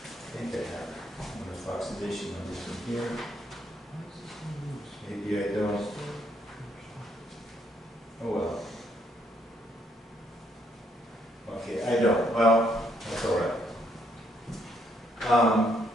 I think I have one of the oxidation numbers in here. Maybe I don't. Oh, well. Okay, I don't. Well, that's all right. Um,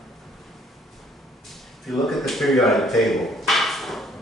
If you look at the periodic table,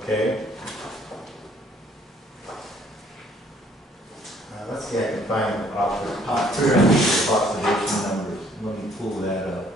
okay? Uh, let's see, I can find the oxidation numbers. Let me pull that up.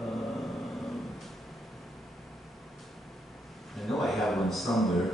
Um, I know I have one somewhere.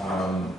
Um,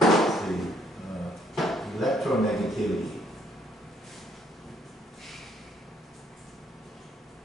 see, uh, electronegativity.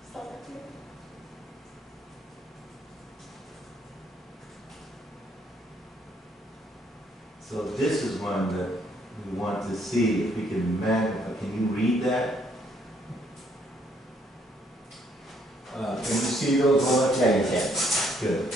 Stop right here. So this is one that we want to see if we can magnify. Can you read that? Uh, can you see those bullets? Yeah, you can. Good.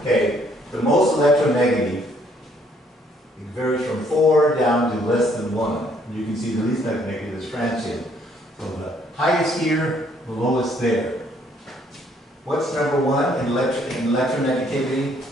Okay, the most electronegative, it varies from four down to less than one. You can see the least electronegative is francium. So the highest here, the lowest there. What's number one in electro, in electronegativity?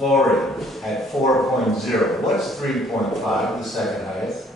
Fluorine? Fluorine at 4.0. What's three point five, the second highest?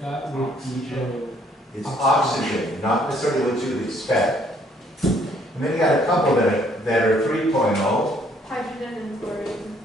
That would be the. It's oxygen, not necessarily what you would expect. And then you got a couple that are, that are three oh, Hydrogen and fluorine.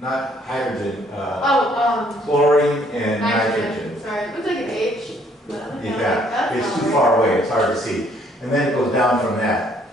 not hydrogen, uh, Oh, um, chlorine and nitrogen. nitrogen. Sorry, it looks like an H. but I don't know. Yeah, That's it's too far away, it's hard to see. And then it goes down from that.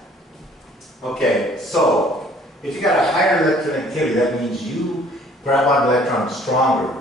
Okay, so if you got a higher electronegativity, that means you grab on electrons stronger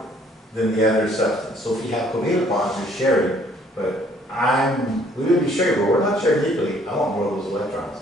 than the other substance. So if you have covalent bonds, you're sharing, but I'm, we would be sharing, but we're not sharing equally. I want more of those electrons.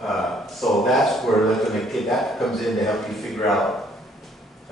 Uh, so that's where electronegativity, that comes in to help you figure out,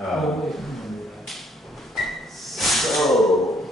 Oh, uh, wait, I remember that. so,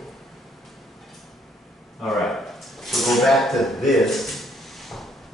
all right, so go back to this.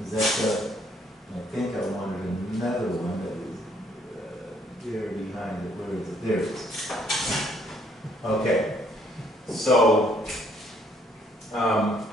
Is that the, I think I wanted another one that was uh, there behind the words. There it is. Okay, so, um,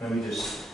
let me just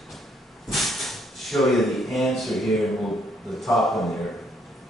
show you the answer here, and we'll, the top one there.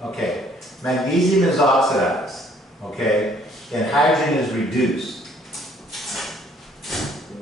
Okay, magnesium is oxidized, okay, and hydrogen is reduced.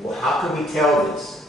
Well, How can we tell this?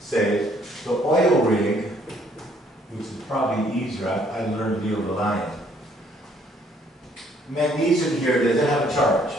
Say, the oil rig, which is probably easier, I, I learned Leo the Lion. Magnesium here doesn't have a charge.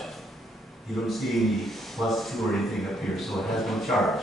You don't see any plus two or anything up here, so it has no charge.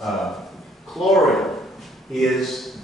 Uh, Chlorine is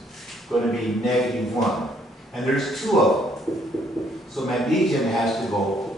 going to be negative one, and there's two of them. So magnesium has to go,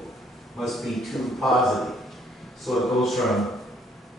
must be two positive. So it goes from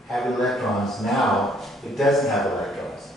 having electrons, now it doesn't have electrons.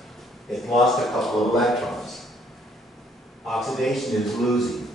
It lost a couple of electrons. Oxidation is losing.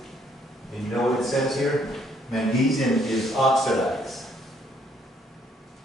And you know what it says here? Magnesium is oxidized.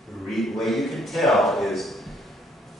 The way you can tell is,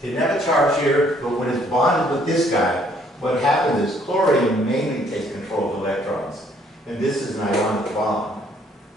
didn't have a charge here, but when it's bonded with this guy, what happens is chlorine mainly takes control of electrons. And this is an ionic bond.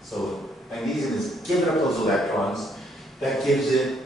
So magnesium is giving up those electrons, that gives it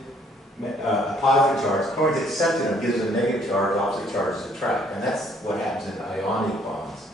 uh, a positive charge. Chlorine's accepting them, gives a negative charge, opposite charges attract. And that's what happens in ionic bonds.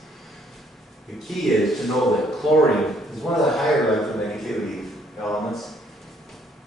The key is to know that chlorine is one of the higher electronegativity elements.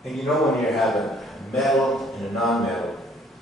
And you know when you have a metal and a non-metal,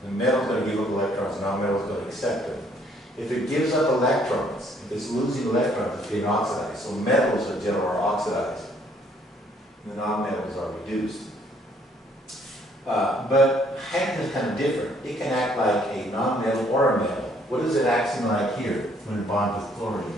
the metal's going to give up electrons, the non-metal's going to accept them. If it gives up electrons, if it's losing electrons, it's being oxidized. So metals are oxidized. And the non-metals are reduced. Uh, but hydrogen is kind of different. It can act like a non-metal or a metal. What is it acting like here when it bonds with chlorine?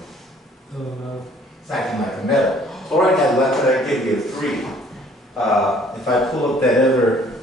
Oh. It's acting like a metal. Chlorine has electronegativity of three. Uh, if I pull up that other,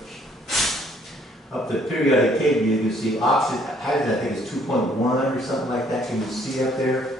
up the periodic table, you can see oxygen, hydrogen, I think is two point one or something like that. Can you see up there?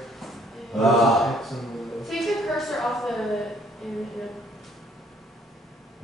Uh, X and the- Take the cursor off the, in, in,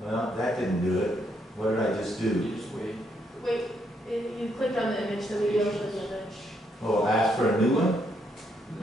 well, that didn't do it. What did I just do? You just wait. wait, you clicked on the image, the video shows the image. Oh, ask for a new one?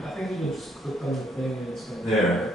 I think you just click on the thing and it's gonna. There.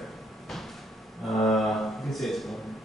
Uh, You can see it's going.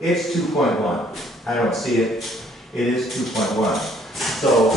It's two point one. I don't see it. It is two point one. So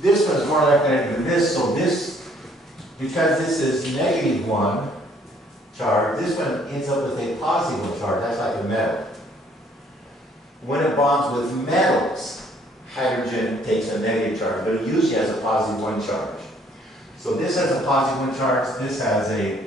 this one's more electronegative than this, so this, because this is negative one charge, this one ends up with a positive one charge. That's like a metal. When it bonds with metals, hydrogen takes a negative charge, but it usually has a positive one charge. So this has a positive one charge, this has a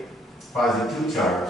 positive two charge.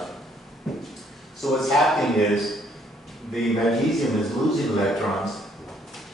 So what's happening is the magnesium is losing electrons.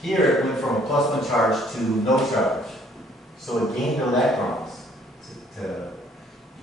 Here it went from a plus one charge to no charge. So it gained electrons to, to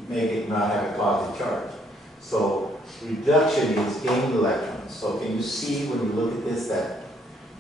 make it not have a positive charge. So reduction is gaining electrons. So can you see when you look at this that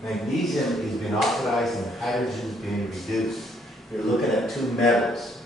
magnesium is being oxidized and hydrogen is being reduced? You're looking at two metals,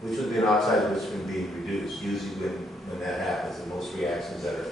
which would be an oxide, which would be reduced. Usually when, when that happens in most reactions that are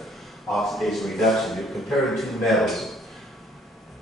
oxidation reduction, you're comparing two metals.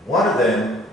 One of them,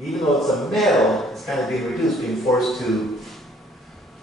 even though it's a metal, it's kind of being reduced, being forced to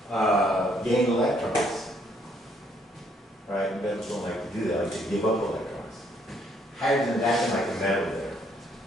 uh, gain electrons. Right, metals don't like to do that, like they give up electrons. Hydrogen is acting like a metal there.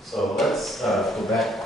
So let's uh, go back.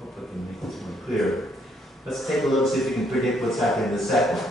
Hope I can make this one clear. Let's take a look, see if we can predict what's happening in the second one.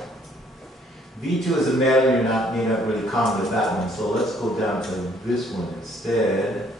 V2 is a metal, you're not, may not really common with that one, so let's go down to this one instead.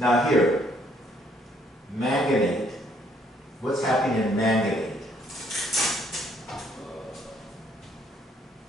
Now here, manganate. What's happening in manganate?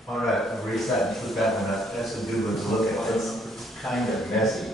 All right, erase that and put that one up. That's a good one to look at. It's kind of messy.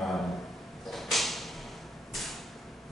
Um,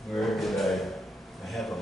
Where did I, I have them.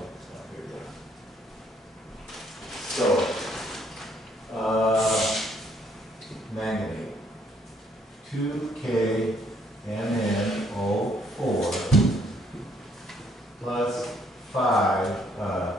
Here. So, uh, manganate, two K M O four plus five, uh,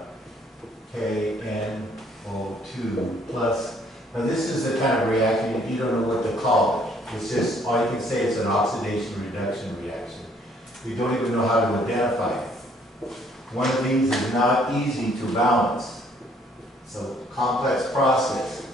K N O two plus, now this is the kind of reaction, you don't know what to call it. It's just, all you can say it's an oxidation reduction reaction. We don't even know how to identify it. One of these is not easy to balance. It's a complex process.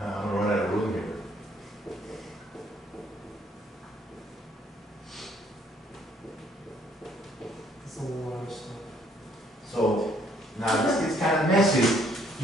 I'm gonna run out of room here.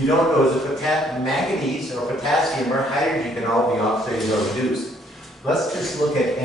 You don't know is it pota- manganese or potassium or hydrogen can all be oxidized or reduced. Let's just look at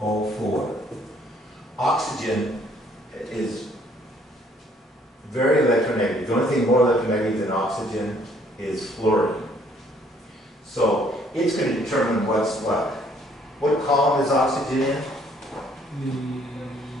MnO4. Oxygen is very electronegative. The only thing more electronegative than oxygen is fluorine. So it's going to determine what's what. What column is oxygen in?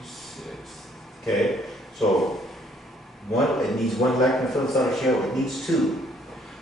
Six. Okay, so one, it needs one electron to fill its outer shell, it needs two.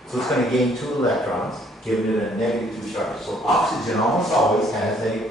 So it's gonna gain two electrons, giving it a negative two charge. So oxygen almost always has a,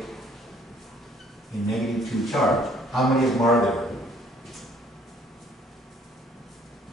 a negative two charge. How many of them are there?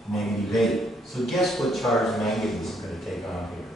Negative eight. So guess what charge manganese is gonna take on here?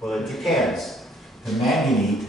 Well, it depends. The manganese,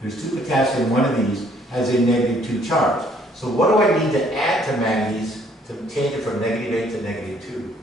there's two potassium, one of these has a negative two charge. So what do I need to add to manganese to change it from negative eight to negative two?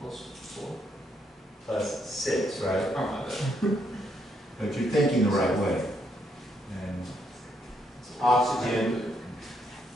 Plus four. Plus six, right? Oh, my bad. But you're thinking the right way. And oxygen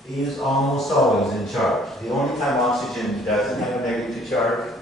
is almost always in charge. The only time oxygen doesn't have a negative negative charge,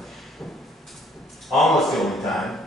almost the only time,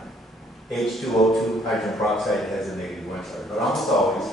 H2O2 hydrogen peroxide has a negative one charge, but almost always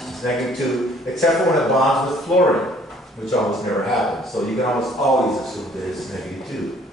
it's negative two, except for when it bonds with fluorine, which almost never happens. So you can almost always assume that it's negative two.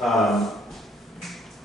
Um,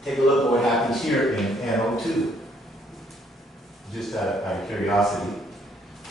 take a look at what happens here in NO2 just out of, out of curiosity.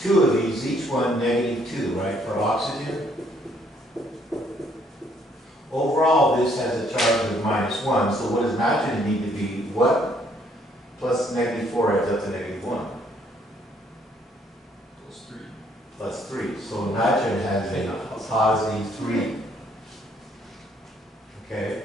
Two of these, each one negative two, right, for oxygen. Overall, this has a charge of minus one, so what does nitrogen need to be? What plus negative four adds up to negative one? Plus three. Plus three, so nitrogen has a positive three. Okay?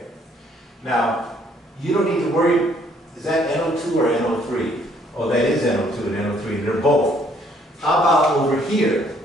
Now, you don't need to worry, is that NO2 or NO3? Oh, that is NO2 and NO3, they're both. How about over here?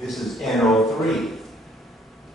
This is NO3.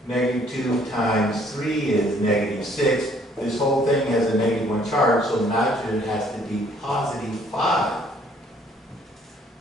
Negative 2 times 3 is negative 6. This whole thing has a negative 1 charge, so nitrogen has to be positive 5.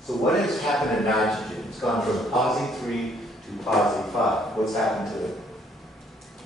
So what has happened to nitrogen? It's gone from positive 3 to positive 5. What's happened to it?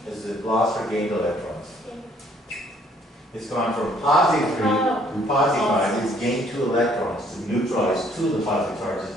Has it lost or gained electrons? It's gone from positive 3 to positive 5. It's gained 2 electrons to neutralize two of the positive charges.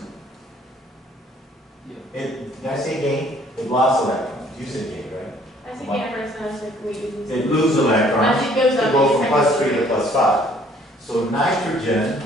Yeah. It, did I say gain? It lost electrons. You said gain, right? I think Amber's gonna say we lose. It loses electrons. As it goes To up, go it's from three to plus five. So nitrogen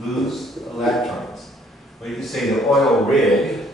lose electrons. Or you could say the oil rig,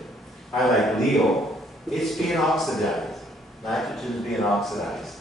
I like Leo, it's being oxidized. Nitrogen is being oxidized.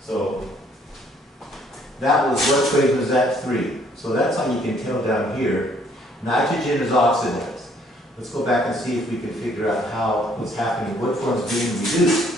So that was, what equation was that? Three. So that's how you can tell down here, nitrogen is oxidized. Let's go back and see if we can figure out how, what's happening, which one's being reduced.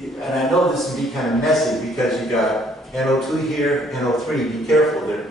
And I know this can be kind of messy because you got NO2 here, NO3, be careful, they're,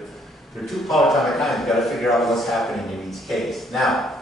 they're two polyatomic ions, You've gotta figure out what's happening in each case. Now,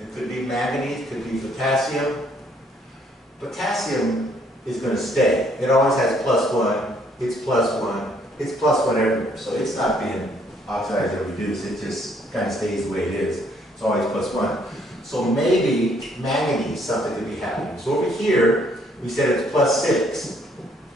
it could be manganese, could be potassium. Potassium is gonna stay, it always has plus one, it's plus one, it's plus one everywhere, so it's not being oxidized or reduced, it just kind of stays the way it is. It's always plus one. So maybe manganese, something could be happening. So over here, we said it's plus six.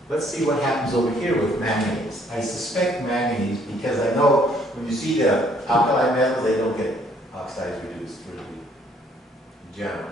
Let's see what happens over here with manganese. I suspect manganese because I know when you see the alkali metals, they don't get oxidized reduced really in general.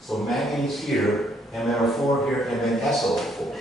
So manganese here, MnO4 here, and then SO4.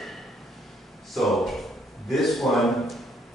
So this one,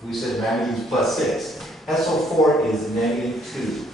we said manganese plus six. SO4 is negative two.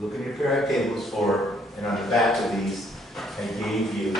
Look in your periodic tables for, and on the back of these, I gave you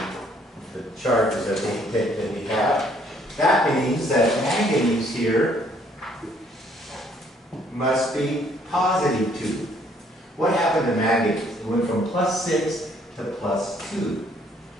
the charges that they, that that we have. That means that manganese here must be positive two. What happened to manganese? It went from plus six to plus two.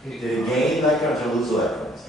Did it gain electrons or lose electrons?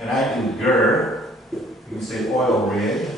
And I do GER, you can say oil rig.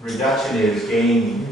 Reduction is gaining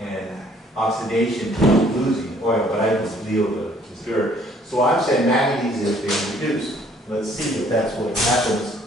and oxidation is losing oil, but I just deal with this GER. So I'm saying manganese is being reduced. Let's see if that's what happens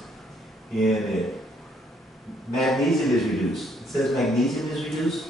in it. Magnesium is reduced. It says magnesium is reduced?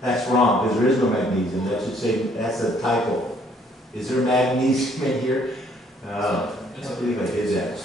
That's wrong, because there is no magnesium. That should say, that's a typo. Is there magnesium in here? Uh, I don't believe I did that.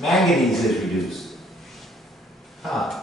Manganese is reduced. Huh,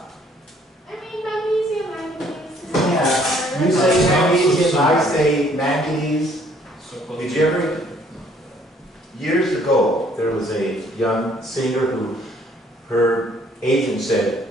I mean, magnesium, manganese. yeah, you say magnesium, I say manganese. Did you ever, years ago, there was a young singer who, her agent said,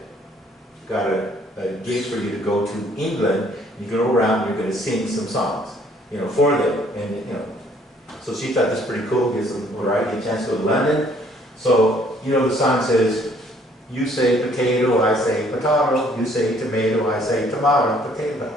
got a, a gig for you to go to England, you go around, you're gonna sing some songs, you know, for them, and, you know. So she thought this was pretty cool, gives them, all right, a chance to go to London. So, you know, the song says, you say potato, I say potato, you say tomato, I say tomato, potato.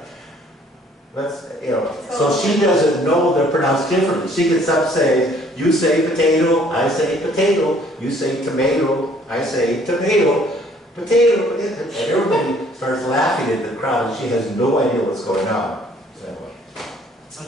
Let's, you know, so she doesn't know they're pronounced differently. She gets up saying, you say potato, I say potato, you say tomato, I say tomato, potato, potato. And everybody starts laughing at the crowd, and she has no idea what's going on.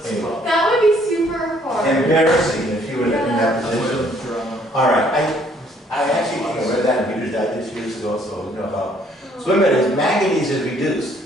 So, anyway, That would be super hard. Embarrassing if you were in that That's position. All right, I, I actually think I read that in Reader's Digest years ago, so you know how. So wait a minute, manganese is reduced.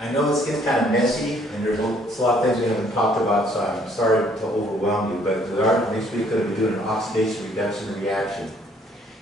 I know this gets kind of messy, and there's a lot of things we haven't talked about, so I'm sorry to overwhelm you, but we are, next week, going to be doing an oxidation reduction reaction.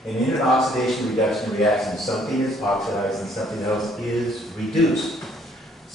And in an oxidation reduction reaction, something is oxidized and something else is reduced.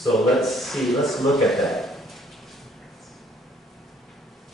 So let's see, let's look at that.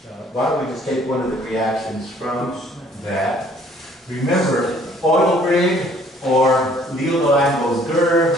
Uh, Why don't we just take one of the reactions from that? Remember, oil rig or Leoline goes GER.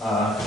uh,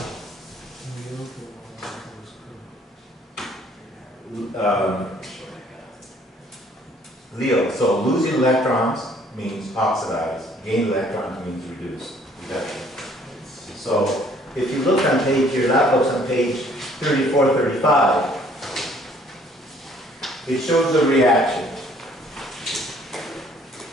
um, Leo, so losing electrons means oxidize, gain electrons means reduce. So if you look on page, your lab book's on page 34, 35, it shows the reaction.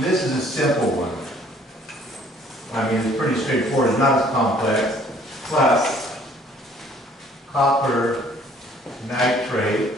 This is a simple one. I mean, it's pretty straightforward, it's not as complex. Plus copper nitrate,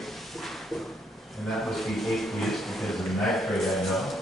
and that must be aqueous because of the nitrate I know,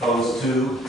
goes to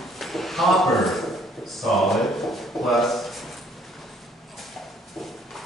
copper solid plus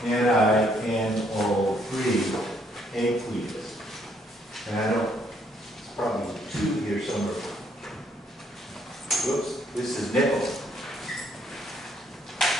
NiNO3 aqueous. And I don't, it's probably two here somewhere. Whoops, this is nickel.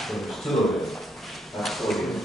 So there's two of them, that's sodium.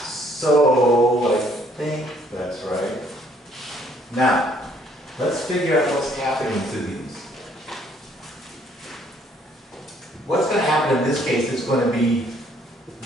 So I think that's right. Now, let's figure out what's happening to these. What's gonna happen in this case is gonna be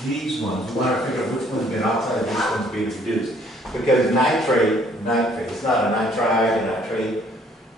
these ones. We wanna figure out which one's been oxidized, which one's being reduced. Because nitrate, nitrate, it's not a nitride, a nitrate,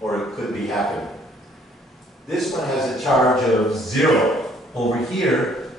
or it could be happening. This one has a charge of zero. Over here,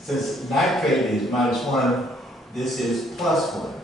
since nitrate is minus one, this is plus one.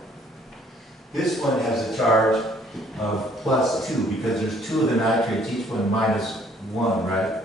This one has a charge of plus two, because there's two of the nitrates, each one minus one, right?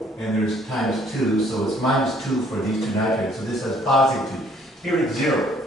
And there's times two, so it's minus two for these two nitrates, so this has positive two. Here it's zero.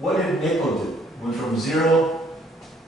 What did nickel do? Went from zero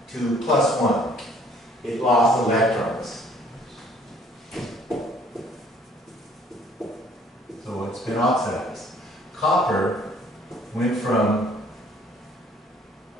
to plus one. It lost electrons. So it's been oxidized. Copper went from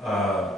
uh,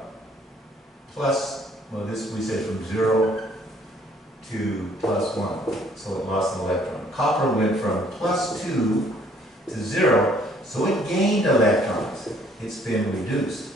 plus, well, this we said from zero to plus one, so it lost an electron. Copper went from plus two to zero, so it gained electrons. It's been reduced.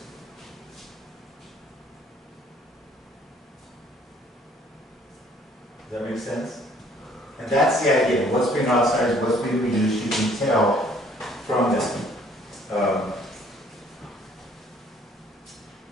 Does that make sense? And that's the idea, what's being oxidized, what's being reduced, you can tell from this. Um,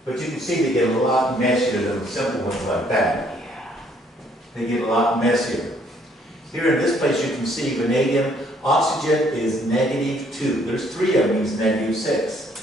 But you can see they get a lot messier than simple ones like that. They get a lot messier. Here in this place, you can see vanadium, oxygen is negative two. There's three of them, means negative six.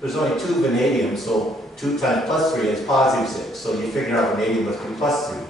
There's only two vanadium, so two times plus three is positive six. So you figure out vanadium must be plus three.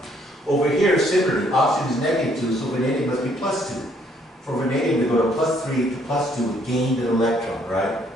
Over here, similarly, oxygen is negative two, so vanadium must be plus two. For vanadium to go to plus three to plus two, it gained an electron, right?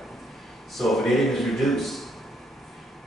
So vanadium is reduced.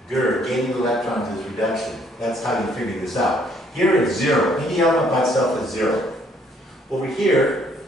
GER, gaining electrons is reduction. That's how you figure this out. Here it's zero. Any element by itself is zero. Over here,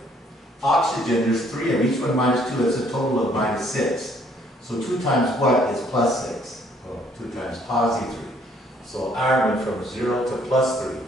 oxygen, there's three of each one minus two, that's a total of minus six. So two times what is plus six? Well, two times positive three. So iron went from zero to plus three.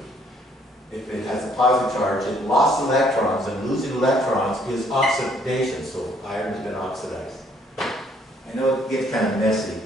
If it has a positive charge, it lost electrons, and losing electrons is oxidation, so iron's been oxidized. I know it gets kind of messy.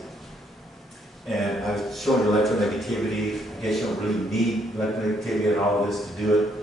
And I showing electronegativity, I guess you don't really need electronegativity and all of this to do it,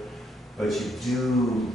but you do,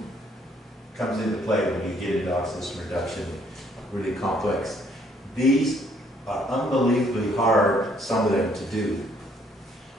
comes into play when you get into oxidation reduction, really complex. These are unbelievably hard, some of them, to do,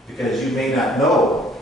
because you may not know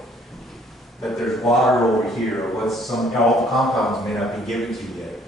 that there's water over here, or what's some, all the compounds may not be given to you yet.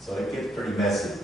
So it gets pretty messy.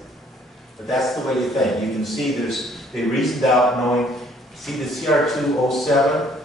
But that's the way you think. You can see there's, they reasoned out knowing, see the CR2O7?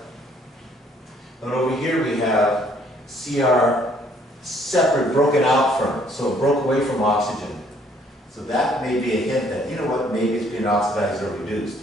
And over here we have CR separate, broken out from, so it broke away from oxygen. So that may be a hint that, you know what, maybe it's being oxidized or reduced.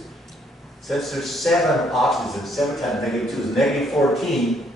Since there's seven oxygens, seven times negative two is 14,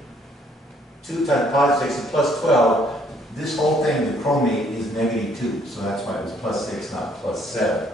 two times positive six is plus twelve, this whole thing, the chromate, is negative two, so that's why it was plus six, not plus seven,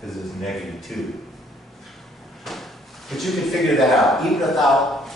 because it was negative two. But you can figure that out, even without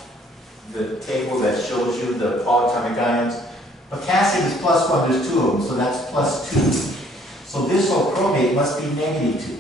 the table that shows you the polyatomic ions. Potassium is plus one, there's two of them, so that's plus two. So this whole chromate must be negative two.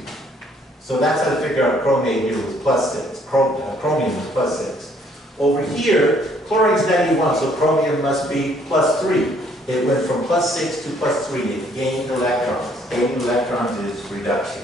So that's how to figure out chromate here was plus six, Chrom- uh, chromium was plus six. Over here, chlorine's ninety-one, so chromium must be plus three. It went from plus six to plus three, it gained electrons. Gaining electrons is reduction.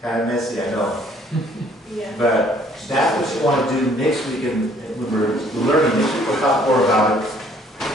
Kind of messy, I know. Yeah. But that's what you want to do next week, and when we're learning this, we'll talk more about it.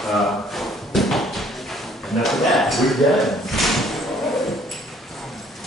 Uh, Enough of that, we're done.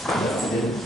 No, we didn't.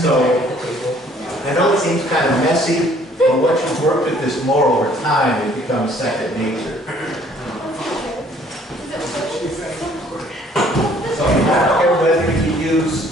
So, I know it seems kind of messy, but once you've worked with this more over time, it becomes second nature. So you have to whether you use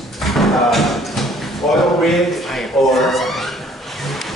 uh, oil rig or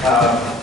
um,